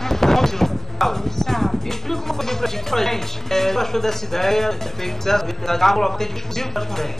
Explica uma coisa pra gente, pra gente. É, eu achou dessa ideia, feito César da Carmo, logo tem exclusivo para também.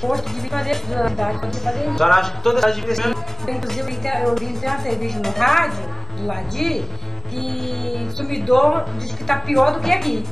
posto de cidade de fazer A senhora acha que toda a cidade ser Inclusive, eu vi até uma entrevista no rádio, do Ladir, que o sumidor diz que está pior do que aqui.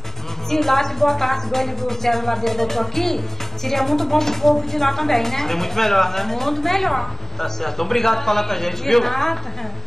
Se lá se botasse, igual ele, o César Ladeira botou aqui, seria muito bom pro povo de lá também, é né? muito melhor, né? Muito melhor. Tá certo. Obrigado por falar com a gente, De viu? nada.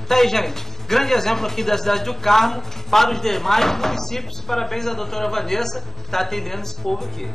Tá aí, gente. Grande exemplo aqui da cidade do Carmo para os demais municípios. Parabéns à doutora Vanessa, que está atendendo esse povo aqui.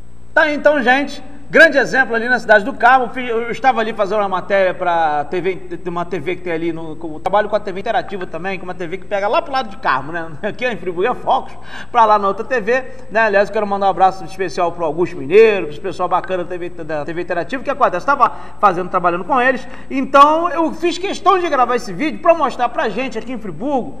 Tá aí, então, gente. Grande exemplo ali na cidade do Carmo. Eu estava ali fazendo uma matéria para TV, uma TV que tem ali no. com- trabalho com a TV interativa também, com uma TV que pega lá pro lado de Carmo, né? Aqui em Friburgo é Focus, para lá na outra TV. Né? Aliás, eu quero mandar um abraço especial pro Augusto Mineiro, pro pessoal bacana da TV, da TV interativa. O que acontece? Estava fazendo, trabalhando com eles. Então eu fiz questão de gravar esse vídeo para mostrar pra gente aqui em Friburgo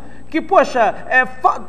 que, poxa, é,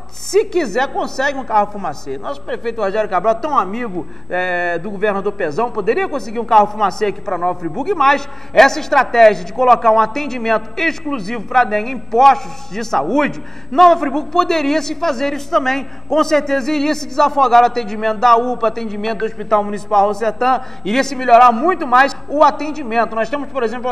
se quiser, consegue um carro fumacê. Nosso prefeito Rogério Cabral, tão amigo é, do governador Pezão, poderia conseguir um carro fumacê aqui para Nova Friburgo. Mais, essa estratégia de colocar um atendimento exclusivo para dengue em postos de saúde, Nova Friburgo poderia se fazer isso também. Com certeza iria se desafogar o atendimento da UPA, atendimento do Hospital Municipal Rosetã, iria se melhorar muito mais o atendimento. Nós temos, por exemplo, a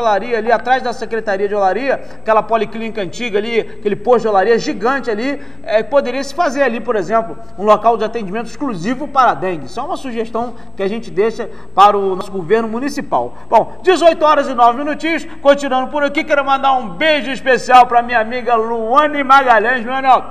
olaria ali atrás da Secretaria de Olaria, aquela policlínica antiga ali, aquele posto de olaria gigante ali, é, poderia se fazer ali, por exemplo, um local de atendimento exclusivo para a dengue. É uma sugestão que a gente deixa para o nosso governo municipal. Bom, 18 horas e 9 minutinhos, continuando por aqui, quero mandar um beijo especial para minha amiga Luane Magalhães. Luane, ó,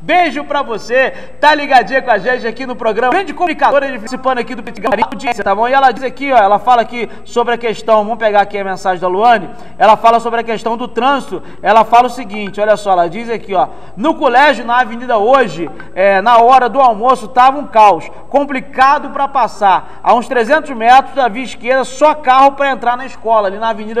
Beijo pra você, tá ligadinha com a gente aqui no programa. Grande comunicadora participando aqui do Pitgari Audiência, tá bom? E ela diz aqui, ó, ela fala aqui sobre a questão, vamos pegar aqui a mensagem da Luane, ela fala sobre a questão do trânsito, ela fala o seguinte, olha só, ela diz aqui, ó, no colégio, na avenida hoje, é, na hora do almoço, tava um caos, complicado pra passar, a uns 300 metros da via esquerda, só carro pra entrar na escola, ali na avenida,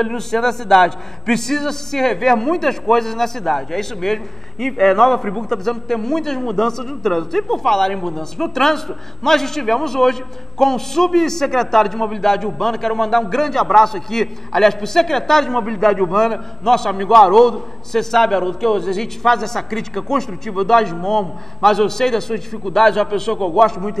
ali no centro da cidade. Precisa se rever muitas coisas na cidade, é isso mesmo. E, é, Nova Friburgo está precisando ter muitas mudanças no trânsito. E por falar em mudanças no trânsito, nós estivemos hoje com o subsecretário de Mobilidade Urbana. Quero mandar um grande abraço aqui, aliás, para o secretário de Mobilidade Urbana, nosso amigo Haroldo. Você sabe, Haroldo, que a gente faz essa crítica construtiva do Asmomo, mas eu sei das suas dificuldades, é uma pessoa que eu gosto muito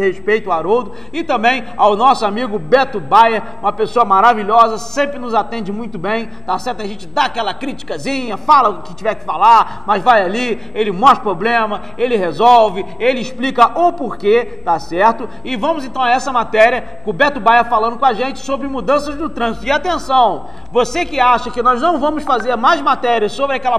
e respeito, o Haroldo. E também ao nosso amigo Beto Baia, uma pessoa maravilhosa, sempre nos atende muito bem, tá certo? A gente dá aquela criticazinha, fala o que tiver que falar, mas vai ali, ele mostra o problema, ele resolve, ele explica o porquê, tá certo? E vamos então a essa matéria com o Beto Baia falando com a gente sobre mudanças no trânsito. E atenção, você que acha que nós não vamos fazer mais matérias sobre aquela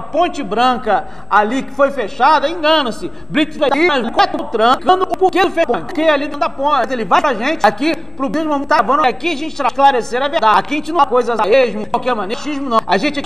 ponte branca ali que foi fechada, engana-se. Blitz vai mas quatro trancando o porquê do. Porque ali dentro da ponte, ele vai pra gente aqui pro mesmo tá bom, aqui a gente traz esclarecer a verdade. Aqui a gente não é coisa mesmo, de qualquer maneira, xismo não. A gente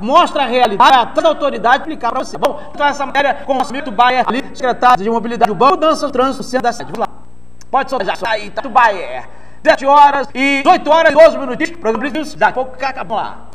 mostra a realidade, a toda a autoridade explicar pra você. Bom, então essa matéria com o Smith Baia Bayer, ali, secretário de mobilidade urbana, mudança do trânsito centro da cidade. Vamos lá. Pode soltar. Aí, Beto Bayer. 7 horas e 8 horas e 12 minutinhos. Programa News. Daqui a pouco, vamos lá.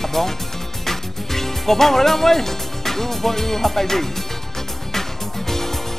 Tá bom. Ficou bom o programa hoje? O, o rapaz aí?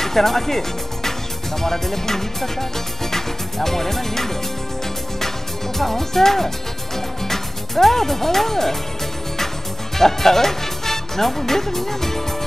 Esperando aqui. A namorada dele é bonita, cara. É a morena linda. Tô falando sério. Ah, tô falando? Não, bonita, menina.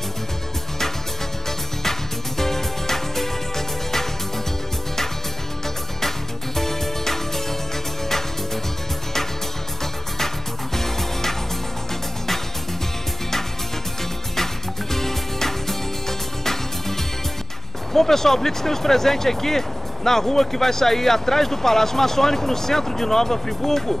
Bom pessoal, Blitz temos presente aqui na rua que vai sair atrás do Palácio Maçônico, no centro de Nova Friburgo,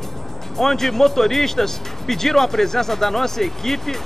onde motoristas pediram a presença da nossa equipe,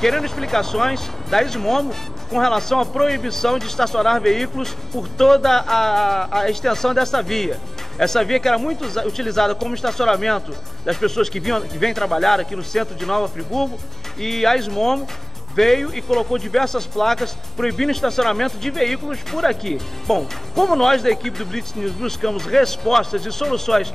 querendo explicações da Ismomo com relação à proibição de estacionar veículos por toda a, a extensão dessa via. Essa via que era muito utilizada como estacionamento das pessoas que, vinham, que vêm trabalhar aqui no centro de Nova Friburgo e a Ismomo veio e colocou diversas placas proibindo estacionamento de veículos por aqui. Bom, como nós da equipe do Blitz News buscamos respostas e soluções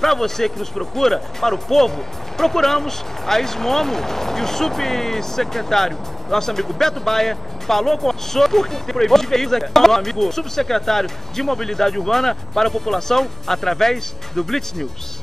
para você que nos procura, para o povo, procuramos a Ismomo e o subsecretário, nosso amigo Beto Baia, falou com sobre o proibido de veículos aqui, nosso amigo subsecretário de Mobilidade Urbana para a população através do Blitz News.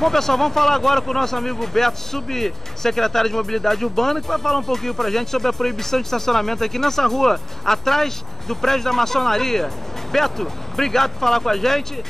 Bom, pessoal, vamos falar agora com o nosso amigo Beto, subsecretário de Mobilidade Urbana, que vai falar um pouquinho pra gente sobre a proibição de estacionamento aqui nessa rua, atrás do prédio da maçonaria. Beto, obrigado por falar com a gente.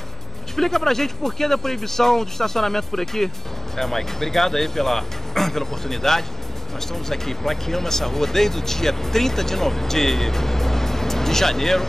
Explica pra gente por que da proibição de estacionamento por aqui. É, Mike, obrigado aí pela, pela oportunidade. Nós estamos aqui plaqueando essa rua desde o dia 30 de, nove... de, de janeiro.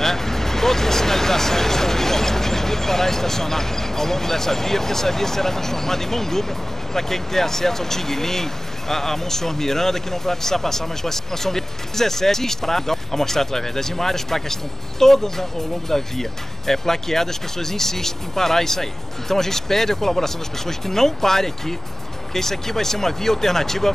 Né? Todas as sinalizações estão indo parar estacionar ao longo dessa via, porque essa via será transformada em mão dupla para quem tem acesso ao Tinguilim, a, a Monsenhor Miranda, que não vai precisar passar mais nós somos 17 estradas a mostrar através das imagens, as placas estão todas ao longo da via é, plaqueadas, as pessoas insistem em parar e sair. Então a gente pede a colaboração das pessoas que não parem aqui, porque isso aqui vai ser uma via alternativa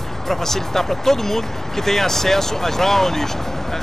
para facilitar para todo mundo que tem acesso às brownies,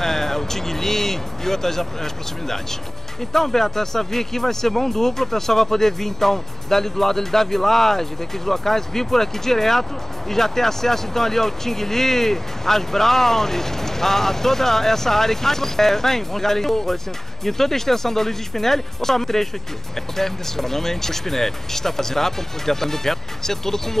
é, o Tinguilim e outras as proximidades. Então, Beto, essa via aqui vai ser mão dupla, o pessoal vai poder vir então dali do lado ali da vilagem, daqueles locais, vir por aqui direto e já ter acesso então ali ao Tingli, às Brownies, a, a, toda essa área aqui. É, vamos ali, assim, em toda a extensão da Luiz Spinelli ou só um trecho aqui? É, o termo desse nome é Spinelli. A gente está fazendo a tentando perto ser todo como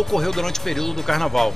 ocorreu durante o período do carnaval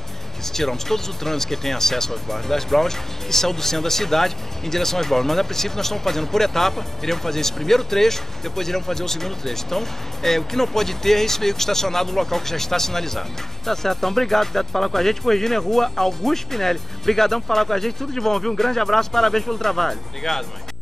tiramos todos os trânsitos que tem acesso aos bairros das Browns e saiu do centro da cidade em direção às Browns. Mas a princípio nós estamos fazendo por etapa, iremos fazer esse primeiro trecho, depois iremos fazer o segundo trecho. Então, é, o que não pode ter é esse veículo estacionado no local que já está sinalizado. Tá certo, então obrigado Beto por falar com a gente, corrigindo é Rua Augusto Pinelli. Obrigadão por falar com a gente, tudo de bom, viu? Um grande abraço, parabéns pelo trabalho. Obrigado, mãe.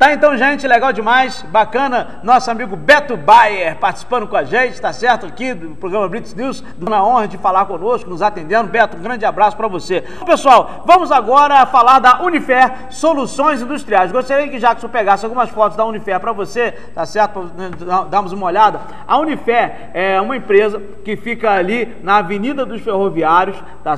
Tá então, gente, legal demais, bacana. Nosso amigo Beto Bayer participando com a gente, tá certo? Aqui do programa Blitz News, dando honra de falar conosco, nos atendendo. Beto, um grande abraço para você. Pessoal, vamos agora falar da Unifer Soluções Industriais. Gostaria que Jackson pegasse algumas fotos da Unifer para você, tá certo? Para darmos uma olhada. A Unifer é uma empresa que fica ali na Avenida dos Ferroviários, tá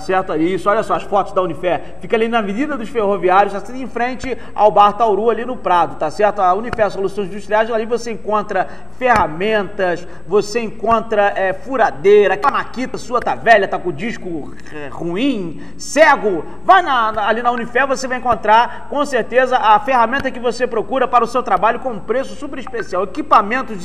certo? Isso, olha só as fotos da Unifer. Fica ali na Avenida dos Ferroviários, assim em frente ao Bar Tauru, ali no Prado tá certo? A Unifer Soluções Industriais, ali você encontra ferramentas, você encontra é, furadeira, a maquita sua tá velha, tá com disco é, ruim, cego, vai na, ali na Unifer, você vai encontrar com certeza a ferramenta que você procura para o seu trabalho com preço super especial, equipamentos de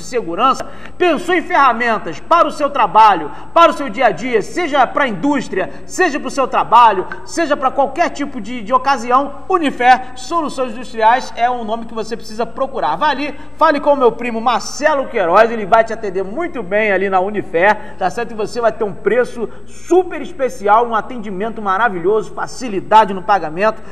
segurança, pensou em ferramentas para o seu trabalho, para o seu dia a dia, seja para a indústria, seja para o seu trabalho, seja para qualquer tipo de, de ocasião, Unifer Soluções Industriais é o nome que você precisa procurar. Vá ali, fale com o meu primo Marcelo Queiroz, ele vai te atender muito bem ali na Unifer, tá certo? E você vai ter um preço super especial, um atendimento maravilhoso, facilidade no pagamento,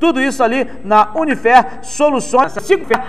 tudo isso ali na Unifer Soluções,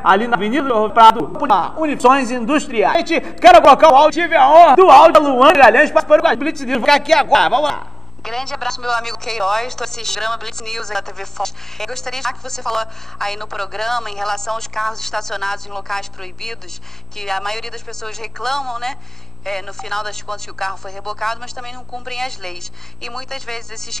ali na Avenida do Prado, Unifões Industriais. Quero colocar o áudio, tive a honra do áudio da Luan Galhães, participando com a Blitz ficar aqui agora, vamos lá. Grande abraço, meu amigo Queiroz. Estou assistindo o Blitz News na TV Fox. Eu gostaria, já que você falou aí no programa, em relação aos carros estacionados em locais proibidos, que a maioria das pessoas reclamam, né? É, no final das contas que o carro foi rebocado, mas também não cumprem as leis. E muitas vezes esses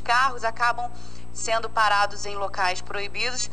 carros acabam sendo parados em locais proibidos,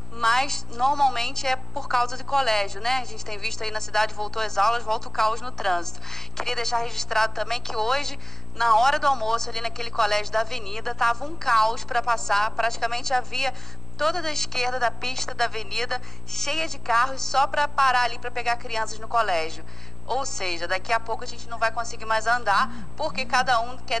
mas normalmente é por causa de colégio, né? A gente tem visto aí na cidade, voltou as aulas, volta o caos no trânsito. Queria deixar registrado também que hoje, na hora do almoço, ali naquele colégio da avenida, estava um caos para passar, praticamente havia toda da esquerda da pista da avenida cheia de carros só para parar ali para pegar crianças no colégio. Ou seja, daqui a pouco a gente não vai conseguir mais andar, porque cada um quer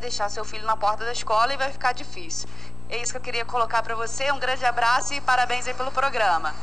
deixar seu filho na porta da escola e vai ficar difícil. É isso que eu queria colocar para você. Um grande abraço e parabéns aí pelo programa.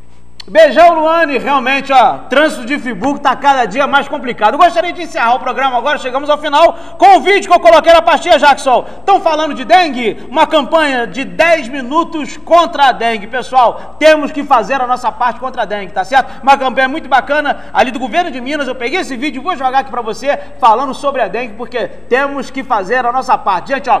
Beijão, Luane. Realmente, ó, trânsito de Friburgo tá cada dia mais complicado. Gostaria de encerrar o programa agora, chegamos ao final, com o vídeo que eu coloquei na pastinha Jackson. Estão falando de dengue? Uma campanha de 10 minutos contra a dengue. Pessoal, temos que fazer a nossa parte contra a dengue, tá certo? Uma campanha muito bacana ali do governo de Minas. Eu peguei esse vídeo e vou jogar aqui pra você, falando sobre a dengue, porque temos que fazer a nossa parte. Gente, ó,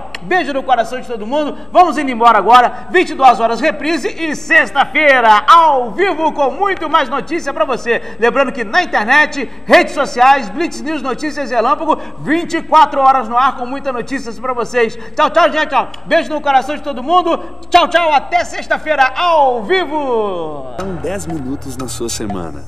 beijo no coração de todo mundo. Vamos indo embora agora. 22 horas reprise e sexta-feira, ao vivo com muito mais notícia para você. Lembrando que na internet, redes sociais, Blitz News Notícias Relâmpago, 24 horas no ar com muitas notícias para vocês. Tchau, tchau, gente. Ó. Beijo no coração de todo mundo. Tchau, tchau. Até sexta-feira ao vivo. São 10 minutos na sua semana.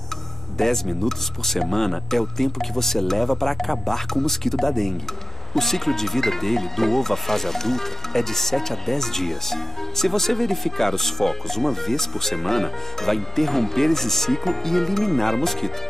10 minutos por semana é o tempo que você leva para acabar com o mosquito da dengue. O ciclo de vida dele, do ovo à fase adulta, é de 7 a 10 dias. Se você verificar os focos uma vez por semana, vai interromper esse ciclo e eliminar o mosquito.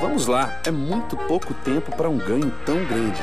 Vamos lá, é muito pouco tempo para um ganho tão grande.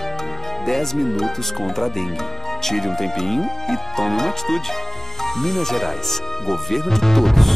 10 minutos contra a dengue. Tire um tempinho e tome uma atitude. Minas Gerais, governo de todos.